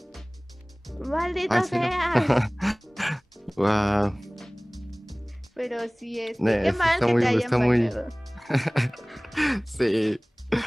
maldita Ah, sea. Wow. Pero sí es. Ne, qué eso mal está que muy- te hayan está muy-. Sí.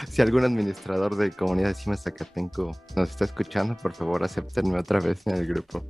Si algún administrador de comunidad de Cima Zacatenco nos está escuchando, por favor, acéptenme otra vez en el grupo.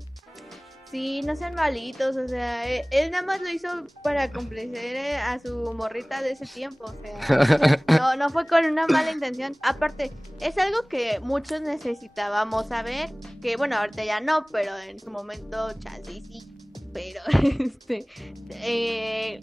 Sí, no sean malitos, o sea, e- él nada más lo hizo para complacer eh, a su morrita de ese tiempo, o sea, no, no fue con una mala intención. Aparte, es algo que muchos necesitábamos saber, que bueno, ahorita ya no, pero en su momento chance sí, pero este, eh,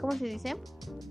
¿cómo se dice?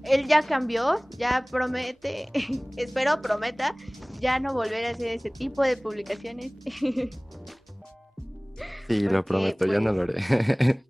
Él ya cambió, ya promete, espero prometa, ya no volver a hacer ese tipo de publicaciones. Sí, lo prometo, ya no lo haré.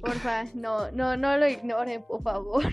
Porfa, no, no, no lo ignoren, por favor.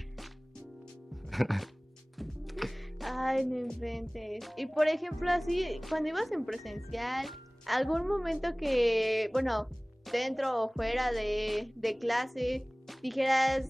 Ay, no inventes. Y por ejemplo, así, cuando ibas en presencial, algún momento que, bueno, dentro o fuera de, de clase, dijeras,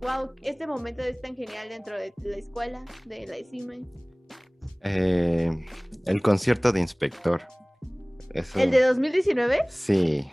wow, este momento es tan genial dentro de la escuela, de la Siemens. Eh, el concierto de inspector. Eso- ¿El de 2019? Sí,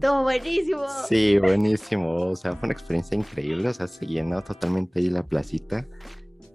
Todo buenísimo. sí, buenísimo. O sea, fue una experiencia increíble. O sea, se llenó totalmente ahí la placita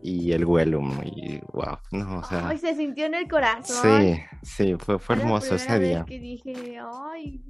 y el Wellum. Y wow, no, o sea, Ay, se sintió en el corazón. sí, sí, fue, fue la hermoso ese día. vez que dije, ay,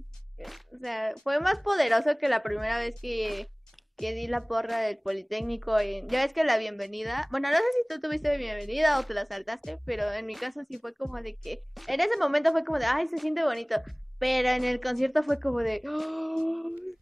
o sea, fue más poderoso que la primera vez que, que di la porra del Politécnico. En... Ya ves que la bienvenida, bueno, no sé si tú tuviste bienvenida o te la saltaste, pero en mi caso sí fue como de que, en ese momento fue como de, ay, se siente bonito, pero en el concierto fue como de, "Ay,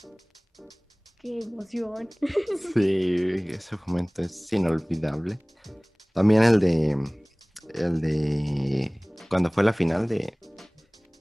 qué emoción. Sí, ese momento es inolvidable. También el de el de cuando fue la final de,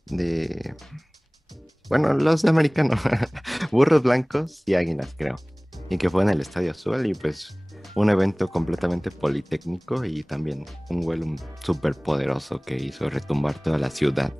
de, bueno, los de americano, burros blancos y águilas, creo, y que fue en el Estadio Azul y pues un evento completamente politécnico y también un vuelo súper poderoso que hizo retumbar toda la ciudad.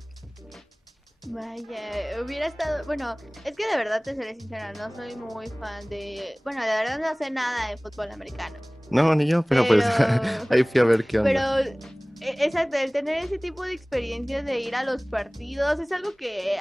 Vaya, hubiera estado, bueno, es que de verdad te seré sincera, no soy muy fan de, bueno, de verdad no sé nada de fútbol americano. No, ni yo, pero, pues ahí fui a ver qué onda. Pero exacto, el tener ese tipo de experiencias de ir a los partidos es algo que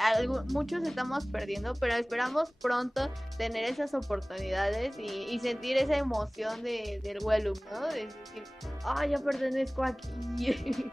muchos estamos perdiendo, pero esperamos pronto tener esas oportunidades y, sentir esa emoción de, del Wellum, ¿no? De decir, ah, yo pertenezco aquí,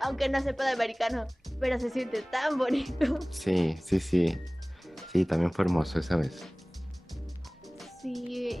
aunque no sepa de americano, pero se siente tan bonito. Sí, sí, sí. Sí, también fue hermoso esa vez.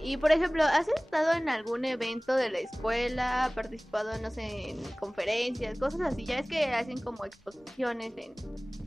Y por ejemplo, ¿has estado en algún evento de la escuela? ¿Participado, no sé, en conferencias, cosas así? Ya ves que hacen como exposiciones en...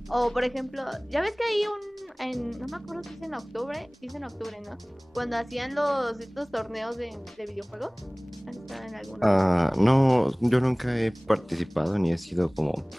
O por ejemplo, ya ves que hay un... No me acuerdo si es en octubre, si es en octubre, ¿no? Cuando hacían los estos torneos de, videojuegos. ¿Has estado en alguno? Ah, no, yo nunca he participado ni he sido como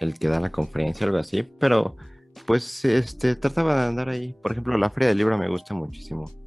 el que da la conferencia o algo así, pero pues este trataba de andar ahí. Por ejemplo, la Feria del Libro me gusta muchísimo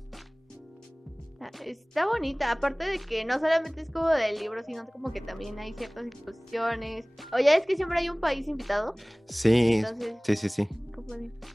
está bonita, aparte de que no solamente es como del libro, sino como que también hay ciertas exposiciones. O ya es que siempre hay un país invitado. Sí, sí, sí, sí.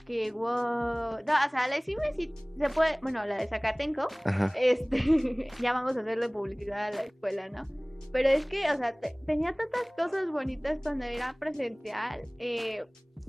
que wow. No, o sea, la CIME sí se puede, bueno, la de Zacatenco, este, ya vamos a hacerle publicidad a la escuela, ¿no? Pero es que, o sea, tenía tantas cosas bonitas cuando era presencial. Eh,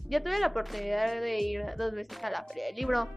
yo tuve la oportunidad de ir dos veces a la feria del libro.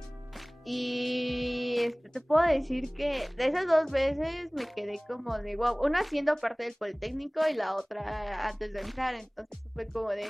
Y te puedo decir que de esas dos veces me quedé como de wow, una siendo parte del Politécnico y la otra antes de entrar, entonces fue como de,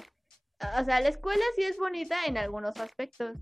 o sea, la escuela sí es bonita en algunos aspectos,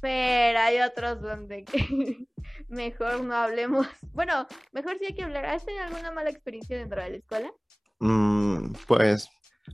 pero hay otros donde mejor no hablemos. Bueno, mejor sí hay que hablar. ¿Has tenido alguna mala experiencia dentro de la escuela? Mm, pues,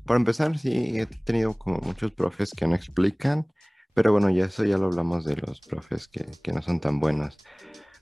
para empezar, sí, he tenido como muchos profes que no explican pero bueno, ya eso ya lo hablamos de los profes que, no son tan buenos.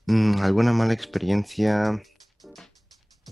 Mm, ¿Alguna mala experiencia?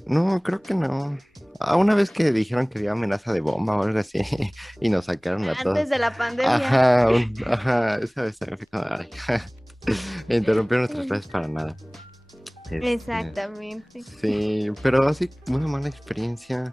No, creo que no. Ah, una vez que dijeron que había amenaza de bomba o algo así y nos sacaron a todos. Antes de la pandemia. Ajá, ajá, esa vez fue como, interrumpieron nuestras clases para nada. Este, Exactamente. Sí, pero así, una mala experiencia.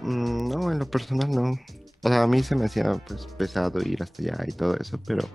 Mm, no, en lo personal no. O sea, a mí se me hacía pues pesado ir hasta allá y todo eso, pero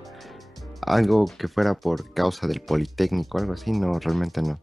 algo que fuera por causa del Politécnico, algo así, no, realmente no.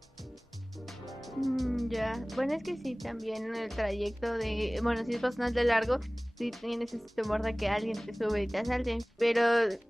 Mm, ya, bueno, es que sí, también el trayecto de, bueno, si es bastante largo, sí tienes ese temor de que alguien te sube y te asalte. Pero,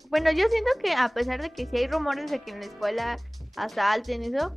bueno, yo siento que a pesar de que sí hay rumores de que en la escuela asalten eso,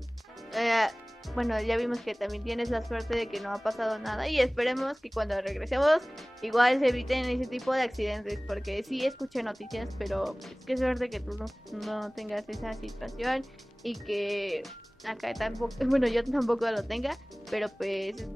eh, bueno, ya vimos que también tienes la suerte de que no ha pasado nada y esperemos que cuando regresemos igual se eviten ese tipo de accidentes porque sí escuché noticias, pero es que suerte que tú no, tengas esa situación y que acá tampoco, bueno, yo tampoco lo tenga, pero pues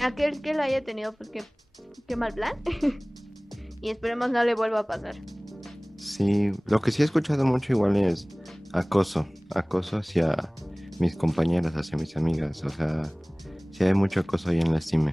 aquel que lo haya tenido, pues qué mal plan y esperemos no le vuelva a pasar. Sí, lo que sí he escuchado mucho igual es acoso, acoso hacia mis compañeras, hacia mis amigas. O sea, sí hay mucho acoso ahí en la CIME.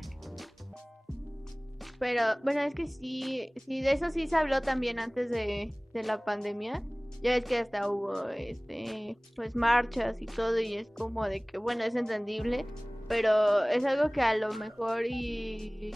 Pero bueno, es que sí, sí, de eso sí se habló también antes de, la pandemia. Ya es que hasta hubo este pues marchas y todo y es como de que bueno, es entendible, pero es algo que a lo mejor y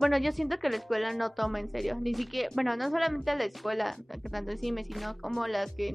bueno, yo siento que la escuela no toma en serio, ni siquiera, bueno, no solamente la escuela, que tanto el CIME, sino como las que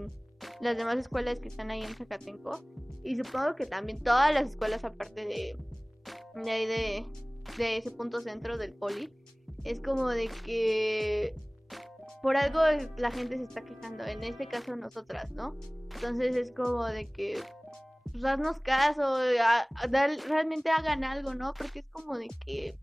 las demás escuelas que están ahí en Zacatenco. Y supongo que también todas las escuelas aparte de de, de, ese punto centro del poli es como de que por algo la gente se está quejando en este caso nosotras no entonces es como de que pues haznos caso realmente hagan algo no porque es como de que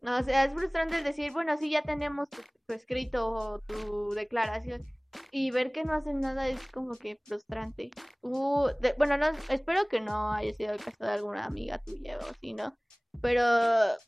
no, o sea, es frustrante decir, bueno, sí, ya tenemos tu escrito o tu declaración, y ver que no hacen nada es como que frustrante. Uh, bueno, no, espero que no haya sido el caso de alguna amiga tuya o si no. Pero,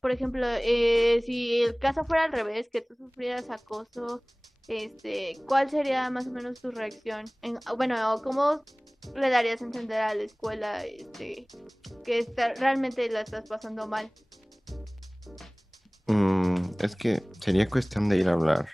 por ejemplo, eh, si el caso fuera al revés, que tú sufrieras acoso, este, ¿cuál sería más o menos tu reacción? En, bueno, ¿cómo le darías a entender a la escuela este, que está, realmente la estás pasando mal? Mm, es que sería cuestión de ir a hablar.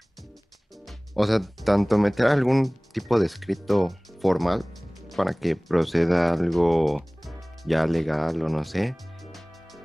O sea, tanto meter algún tipo de escrito formal para que proceda algo ya legal o no sé.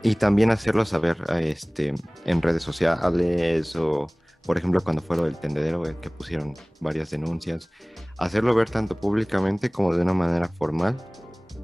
Y también hacerlo saber este, en redes sociales o, por ejemplo, cuando fue del tendedero, que pusieron varias denuncias. Hacerlo ver tanto públicamente como de una manera formal.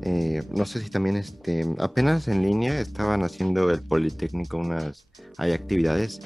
Eh, no sé si también este, apenas en línea estaban haciendo el Politécnico unas hay actividades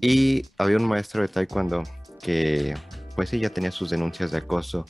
y había un maestro de taekwondo que pues ya tenía sus denuncias de acoso.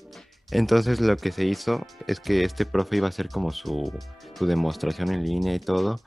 Entonces lo que se hizo es que este profe iba a hacer como su, su demostración en línea y todo,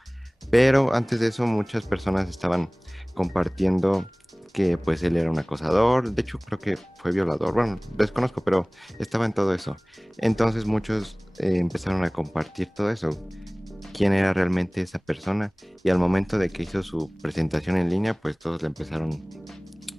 pero antes de eso muchas personas estaban compartiendo que pues él era un acosador, de hecho creo que fue violador, bueno, desconozco, pero estaba en todo eso. Entonces muchos eh, empezaron a compartir todo eso, quién era realmente esa persona y al momento de que hizo su presentación en línea, pues todos le empezaron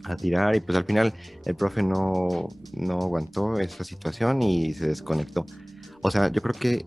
a tirar y pues al final el profe no, no aguantó esa situación y se desconectó. O sea, yo creo que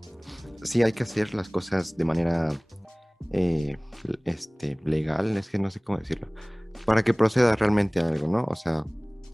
sí hay que hacer las cosas de manera eh, este, legal, es que no sé cómo decirlo, para que proceda realmente algo, ¿no? O sea,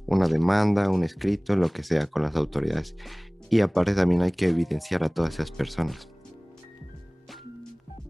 una demanda, un escrito, lo que sea con las autoridades. Y aparte también hay que evidenciar a todas esas personas.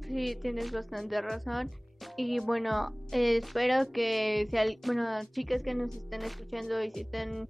Sí, tienes bastante razón. Y bueno, eh, espero que si bueno, chicas que nos estén escuchando y si estén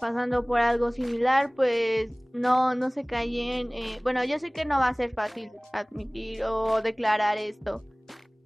pasando por algo similar, pues no, no se callen. Eh, bueno, yo sé que no va a ser fácil admitir o declarar esto,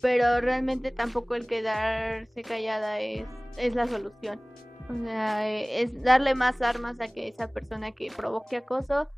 pero realmente tampoco el quedarse callada es, es la solución. O sea, eh, es darle más armas a que esa persona que provoque acoso,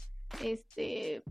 este,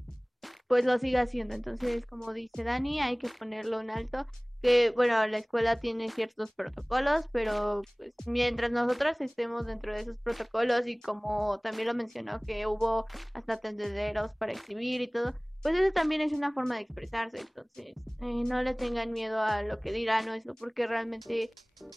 pues lo siga haciendo. Entonces, como dice Dani, hay que ponerlo en alto que bueno, la escuela tiene ciertos protocolos, pero pues mientras nosotras estemos dentro de esos protocolos y como también lo mencionó que hubo hasta tendederos para exhibir y todo, pues eso también es una forma de expresarse, entonces eh, no le tengan miedo a lo que dirán o eso, porque realmente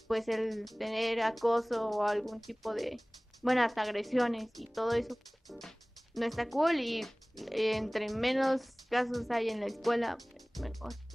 pues el tener acoso o algún tipo de, buenas agresiones y todo eso no está cool y entre menos casos hay en la escuela,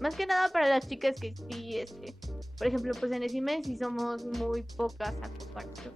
más que nada para las chicas que sí, este, por ejemplo, pues en el sí somos muy pocas a comparación.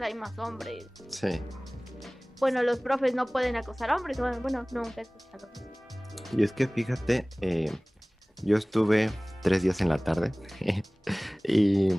hay más hombres. Sí. Bueno, los profes no pueden acosar hombres. Bueno, nunca he escuchado. Y es que fíjate, eh, yo estuve tres días en la tarde y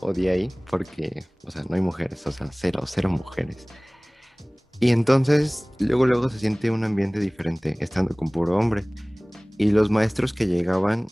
odié ahí porque, o sea, no hay mujeres, o sea, cero, cero mujeres. Y entonces, luego, luego se siente un ambiente diferente estando con puro hombre. Y los maestros que llegaban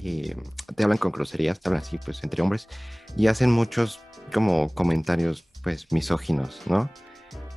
eh, te hablan con groserías, te hablan así, pues entre hombres, y hacen muchos como comentarios, pues misóginos, ¿no?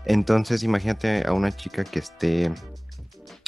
Entonces, imagínate a una chica que esté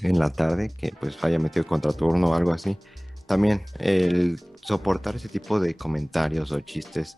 en la tarde, que pues haya metido contraturno o algo así. También el soportar ese tipo de comentarios o chistes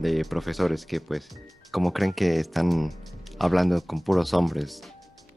de profesores que pues como creen que están hablando con puros hombres,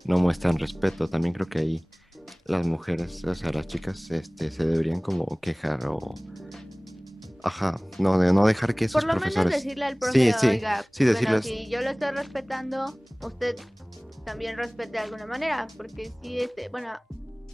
no muestran respeto. También creo que ahí las mujeres, o sea, las chicas, este, se deberían como quejar o... Ajá, no, de no dejar que esos Por lo profesores... menos decirle al profe, sí, oiga, sí, bueno, si yo lo estoy respetando, usted también respete de alguna manera, porque si este, bueno,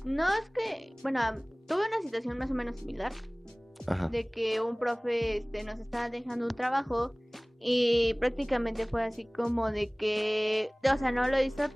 no es que, bueno, tuve una situación más o menos similar, Ajá. de que un profe este, nos estaba dejando un trabajo y prácticamente fue así como de que, o sea, no lo hizo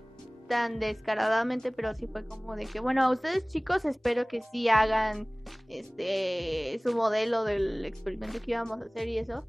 tan descaradamente, pero sí fue como de que, bueno, ustedes chicos espero que sí hagan este su modelo del experimento que íbamos a hacer y eso.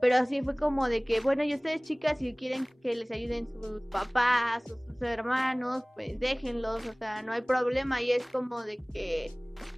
Pero así fue como de que, bueno, y ustedes chicas, si quieren que les ayuden sus papás o sus hermanos, pues déjenlos, o sea, no hay problema. Y es como de que,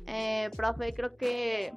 eh, profe, creo que,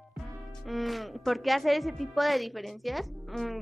mm, ¿por qué hacer ese tipo de diferencias? Mm,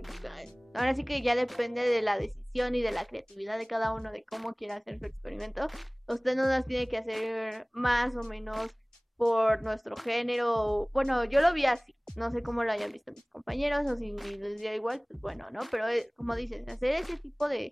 ahora sí que ya depende de la decisión y de la creatividad de cada uno de cómo quiere hacer su experimento. Usted no las tiene que hacer más o menos por nuestro género. Bueno, yo lo vi así. No sé cómo lo hayan visto mis compañeros o si les dio igual, pues bueno, ¿no? Pero es, como dices, hacer ese tipo de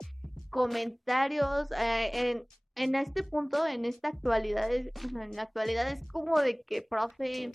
comentarios eh, en, en este punto, en esta actualidad, en la actualidad es como de que profe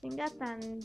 tenga tan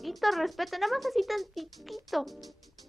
tantito respeto, nada más así tantitito,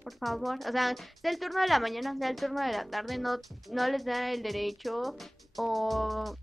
por favor. O sea, sea el turno de la mañana, sea el turno de la tarde, no, no les da el derecho o...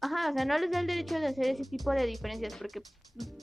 Ajá, o sea, no les da el derecho de hacer ese tipo de diferencias porque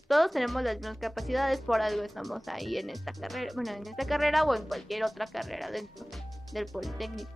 todos tenemos las mismas capacidades, por algo estamos ahí en esta carrera, bueno, en esta carrera o en cualquier otra carrera dentro del Politécnico.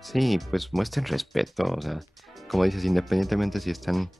Sí, pues muestren respeto, o sea, como dices, independientemente si están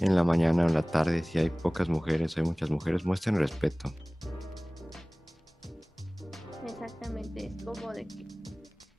en la mañana o en la tarde, si hay pocas mujeres hay muchas mujeres, muestren respeto. Exactamente, es como de que,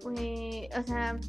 pues, o sea,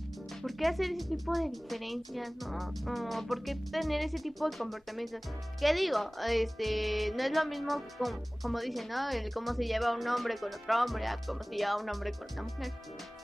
¿por qué hacer ese tipo de diferencias, no? ¿Por qué tener ese tipo de comportamientos? ¿Qué digo? Este, no es lo mismo como, como dicen, ¿no? El cómo se lleva un hombre con otro hombre, a cómo se lleva un hombre con una mujer.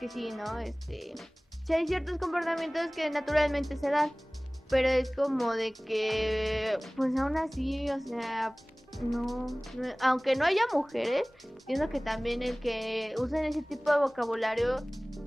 Que sí, ¿no? Este, si hay ciertos comportamientos que naturalmente se dan, pero es como de que, pues aún así, o sea, no, aunque no haya mujeres, entiendo que también el que usen ese tipo de vocabulario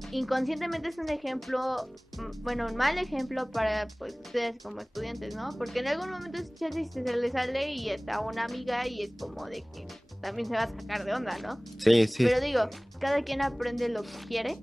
inconscientemente es un ejemplo, mm, bueno, un mal ejemplo para pues ustedes como estudiantes, ¿no? Porque en algún momento se le sale y está una amiga y es como de que también se va a sacar de onda, ¿no? Sí, sí. Pero digo, cada quien aprende lo que quiere,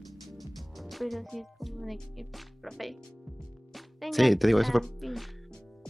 pero sí es como de que, profe. Sí, te digo, eso fue,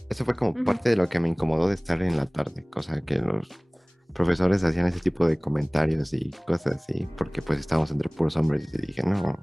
eso fue como parte de lo que me incomodó de estar en la tarde, cosa que los profesores hacían ese tipo de comentarios y cosas así, porque pues estábamos entre puros hombres y dije, no,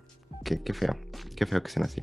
qué, qué feo, qué feo que sean así.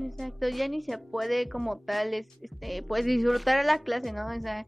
Exacto, ya ni se puede como tal, este, pues disfrutar la clase, ¿no? O sea,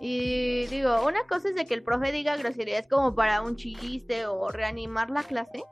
y digo, una cosa es de que el profe diga groserías como para un chiste o reanimar la clase,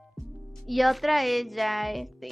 y otra es ya, este,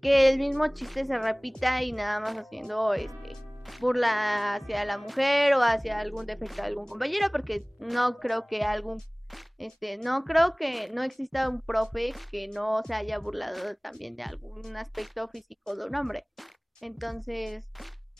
que el mismo chiste se repita y nada más haciendo, este, burla hacia la mujer o hacia algún defecto de algún compañero, porque no creo que algún, este, no creo que no exista un profe que no se haya burlado también de algún aspecto físico de un hombre. Entonces,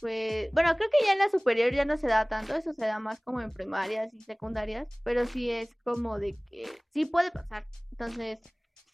pues, bueno, creo que ya en la superior ya no se da tanto, eso se da más como en primarias y secundarias, pero sí es como de que sí puede pasar. Entonces,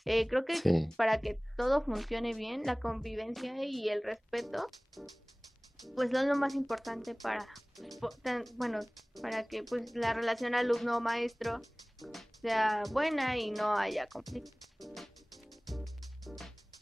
eh, creo que para que todo funcione bien, la convivencia y el respeto pues es lo más importante para, bueno, para que pues la relación alumno-maestro sea buena y no haya conflicto.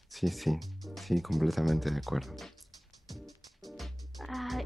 Sí, sí, sí, completamente de acuerdo.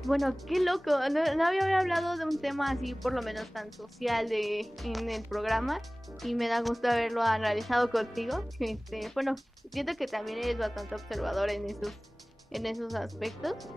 Bueno, qué loco. No, había hablado de un tema así, por lo menos tan social de, en el programa. Y me da gusto haberlo analizado contigo. Este, bueno, siento que también eres bastante observador en esos, en esos aspectos.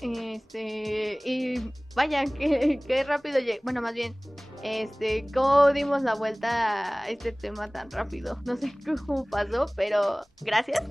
Este, y vaya, qué, qué rápido llegué. Bueno, más bien, este, cómo dimos la vuelta a este tema tan rápido. No sé cómo pasó, pero gracias.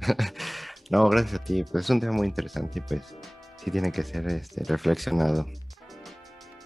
no, gracias a ti. Pues es un tema muy interesante y pues sí tiene que ser este, reflexionado.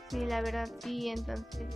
Sí, la verdad, sí, entonces.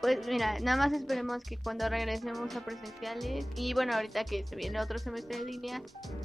Pues mira, nada más esperemos que cuando regresemos a presenciales y bueno, ahorita que se viene otro semestre en línea,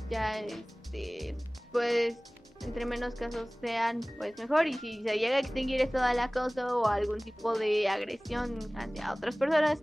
ya este, pues entre menos casos sean, pues mejor. Y si se llega a extinguir esto del acoso o algún tipo de agresión hacia otras personas,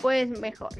pues mejor.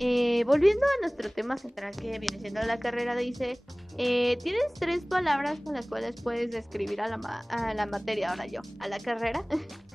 Eh, volviendo a nuestro tema central que viene siendo la carrera, dice, eh, tienes tres palabras con las cuales puedes describir a la, a la materia, ahora yo, a la carrera.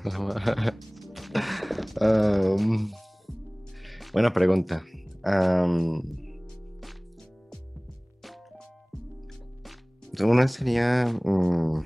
buena pregunta. una sería mm,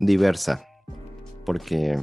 diversa, porque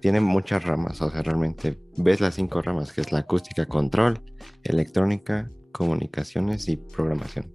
tiene muchas ramas, o sea, realmente ves las cinco ramas, que es la acústica, control, electrónica, comunicaciones y programación.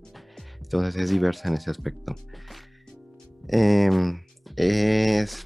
Entonces es diversa en ese aspecto. Em, es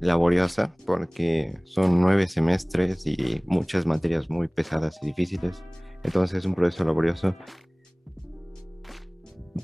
laboriosa porque son nueve semestres y muchas materias muy pesadas y difíciles. Entonces es un proceso laborioso.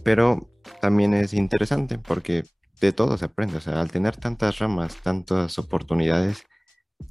Pero también es interesante porque de todo se aprende. O sea, al tener tantas ramas, tantas oportunidades,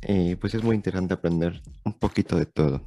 eh, pues es muy interesante aprender un poquito de todo.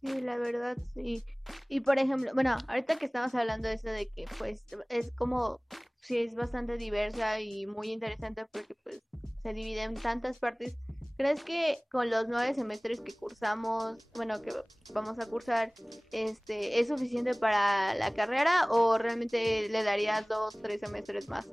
Sí, la verdad, sí. Y por ejemplo, bueno, ahorita que estamos hablando de eso de que pues es como sí es bastante diversa y muy interesante porque pues se divide en tantas partes. ¿Crees que con los nueve semestres que cursamos, bueno, que vamos a cursar, este, es suficiente para la carrera o realmente le darías dos, tres semestres más?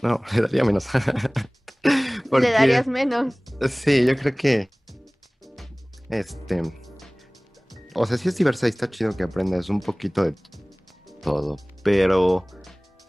No, le daría menos. Le Porque- darías menos. Sí, yo creo que. Este. O sea, sí es diversa y está chido que aprendas un poquito de todo. Pero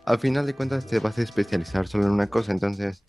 al final de cuentas te vas a especializar solo en una cosa. Entonces,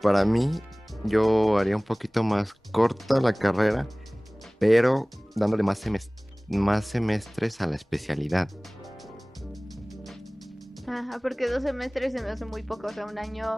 para mí, yo haría un poquito más corta la carrera, pero dándole más, semes- más semestres a la especialidad. Ajá, porque dos semestres se me hace muy poco, o sea, un año,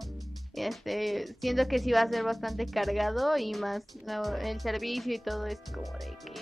este, siento que sí va a ser bastante cargado y más no, el servicio y todo es como de que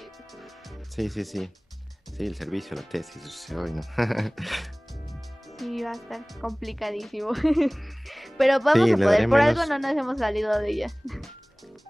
Sí, sí, sí. Sí, el servicio, la tesis, eso, no. sí va a estar complicadísimo. Pero vamos Sí, a poder, por algo no nos hemos salido de ella.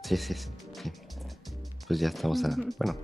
Sí, sí, sí. Pues ya estamos a. Bueno.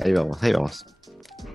Ahí vamos, ahí vamos.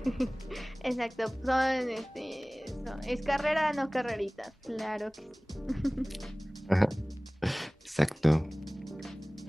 Exacto, son, este, son- es carrera, no carreritas, claro que sí. Ajá. Exacto.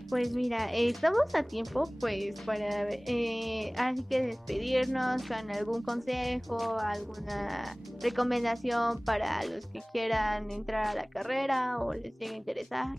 Pues mira, eh, estamos a tiempo pues para eh, así que despedirnos con algún consejo, alguna recomendación para los que quieran entrar a la carrera o les llegue a interesar.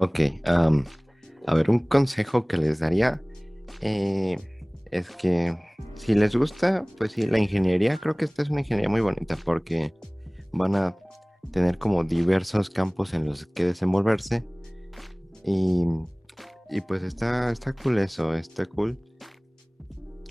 Ok. am, a ver, un consejo que les daría eh, es que si les gusta, pues sí, la ingeniería, creo que esta es una ingeniería muy bonita porque van a tener como diversos campos en los que desenvolverse. Y, y pues está, está cool eso, está cool.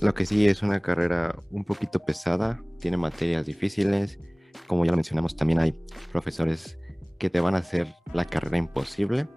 Lo que sí es una carrera un poquito pesada, tiene materias difíciles. Como ya lo mencionamos, también hay profesores que te van a hacer la carrera imposible.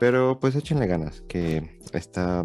Pero pues échenle ganas, que está...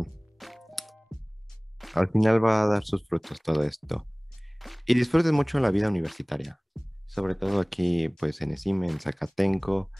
Al final va a dar sus frutos todo esto. Y disfruten mucho la vida universitaria. Sobre todo aquí, pues en ESIM, en Zacatenco.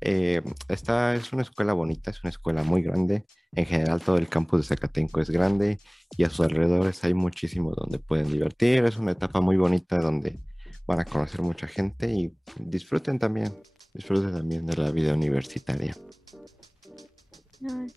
Eh, esta es una escuela bonita, es una escuela muy grande. En general, todo el campus de Zacatenco es grande y a sus alrededores hay muchísimo donde pueden divertir. Es una etapa muy bonita donde van a conocer mucha gente y disfruten también, disfruten también de la vida universitaria.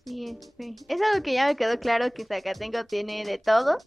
Sí, este, es algo que ya me quedó claro que Zacatenco tiene de todo.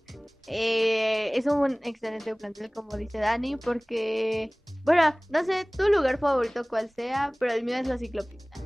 Eh, es un excelente plantel, como dice Dani, porque, bueno, no sé tu lugar favorito cuál sea, pero el mío es la ciclopista.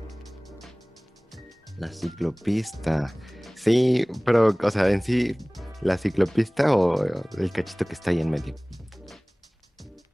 La ciclopista. Sí, pero, o sea, en sí, la ciclopista o el cachito que está ahí en medio.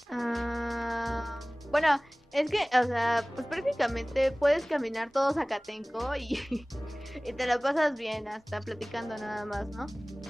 Ah, bueno, es que, o sea, pues prácticamente puedes caminar todo Zacatenco y, y te la pasas bien hasta platicando nada más, ¿no?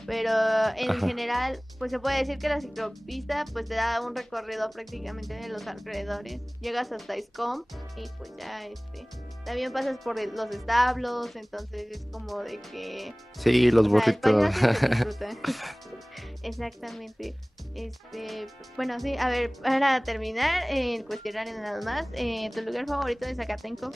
Pero en Ajá. general, pues se puede decir que la ciclopista pues te da un recorrido prácticamente de los alrededores. Llegas hasta Iscom y pues ya, este, también pasas por los establos, entonces es como de que Sí, los burritos. Exactamente. Este, bueno, sí, a ver, para terminar el cuestionario nada más, eh, ¿tu lugar favorito de Zacatenco?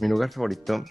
Mi lugar favorito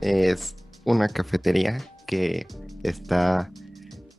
es una cafetería que está.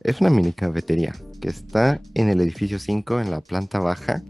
Es una mini cafetería que está en el edificio 5, en la planta baja,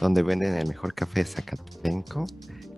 donde venden el mejor café de Zacatenco.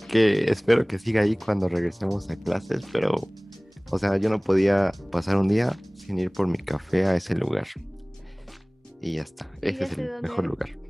Que espero que siga ahí cuando regresemos a clases, pero. O sea, yo no podía pasar un día sin ir por mi café a ese lugar. Y ya está. Ese es el mejor lugar.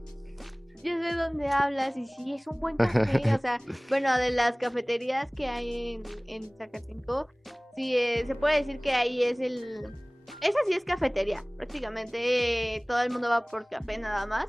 Dónde hablas y sí, es un buen café. O sea, bueno, de las cafeterías que hay en, en Zacatenco, sí, eh, se puede decir que ahí es el... Esa sí es cafetería, prácticamente eh, todo el mundo va por café nada más,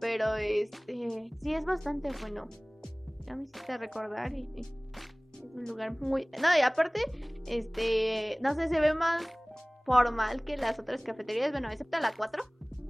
pero este, sí es bastante bueno. Ya me hiciste recordar y sí, es un lugar muy... No, y aparte, este, no sé, se ve más formal que las otras cafeterías, bueno, excepto la 4,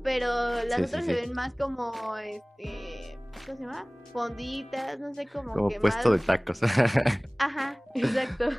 pero las Sí, otras sí. se ven más como, este, ¿cómo se llama? Fonditas, no sé, como, Como que puesto más... de tacos. Ajá, exacto.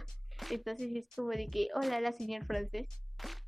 Entonces es como de que, hola, la señor francés.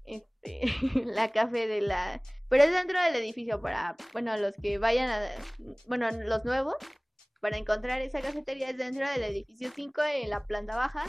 Este, la café de la... Pero es dentro del edificio para, bueno, los que vayan a... Bueno, los nuevos, para encontrar esa cafetería es dentro del edificio 5 en la planta baja.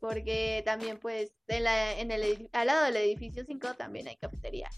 Porque también, pues, en la, en el, al lado del edificio 5 también hay cafetería.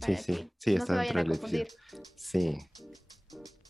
Sí, sí, sí, no está dentro a del edificio. confundir. Sí.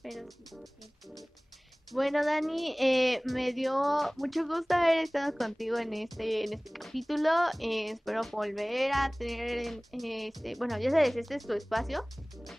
Pero sí, sí. Bueno, Dani, eh, me dio mucho gusto haber estado contigo en este, en este capítulo. Eh, espero volver a tener, este, bueno, ya sabes, este es tu espacio.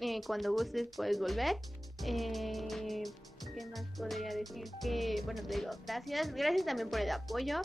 Eh, cuando gustes puedes volver. Eh, ¿Qué más podría decir? Que, bueno, te digo, gracias. Gracias también por el apoyo.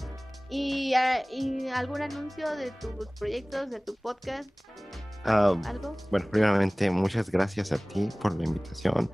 Y, ah, y algún anuncio de tus proyectos, de tu podcast, Ah, algo. bueno, primeramente, muchas gracias a ti por la invitación,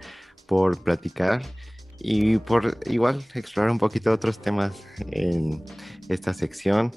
por platicar y por igual explorar un poquito otros temas en esta sección.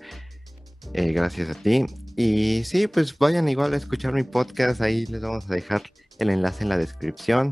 Eh, gracias a ti. Y sí, pues vayan igual a escuchar mi podcast. Ahí les vamos a dejar el enlace en la descripción.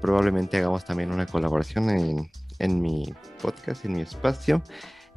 Probablemente hagamos también una colaboración en, en mi podcast, en mi espacio.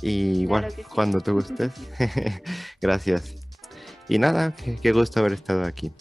Y igual, Claro que sí. cuando te gustes. gracias. Y nada, qué, qué gusto haber estado aquí.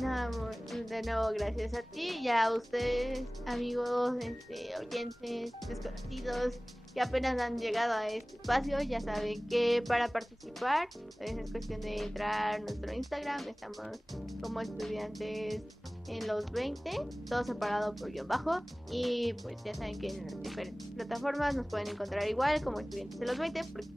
Nada, mu- de nuevo, gracias a ti y a ustedes, amigos, este, oyentes, desconocidos que apenas han llegado a este espacio. Ya saben que para participar pues, es cuestión de entrar a nuestro Instagram. Estamos como estudiantes en los 20, todo separado por guion bajo. Y pues ya saben que en las diferentes plataformas nos pueden encontrar igual como estudiantes de los 20, porque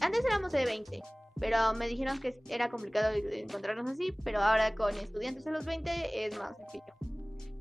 antes éramos de 20 pero me dijeron que era complicado encontrarnos así, pero ahora con estudiantes de los 20 es más sencillo.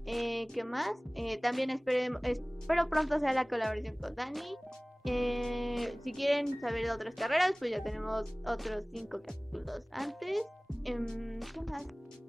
Eh, ¿Qué más? Eh, también espero pronto sea la colaboración con Dani. Eh, si quieren saber de otras carreras, pues ya tenemos otros cinco capítulos antes. Em, ¿Qué más?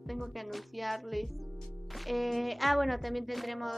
Tengo que anunciarles. Eh, ah, bueno, también tendremos.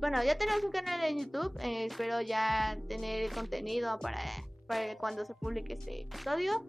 Bueno, ya tenemos un canal en YouTube. eh, espero ya tener contenido para, para cuando se publique este episodio.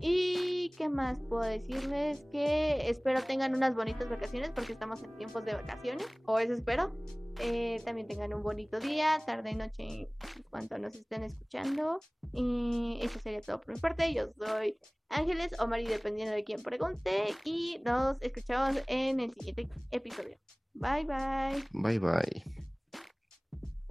Y qué más puedo decirles que espero tengan unas bonitas vacaciones porque estamos en tiempos de vacaciones, o eso espero. Eh, también tengan un bonito día, tarde y noche en cuanto nos estén escuchando. Y eso sería todo por mi parte. Yo soy Ángeles o Mari, dependiendo de quién pregunte. Y nos escuchamos en el siguiente episodio. Bye bye. Bye bye.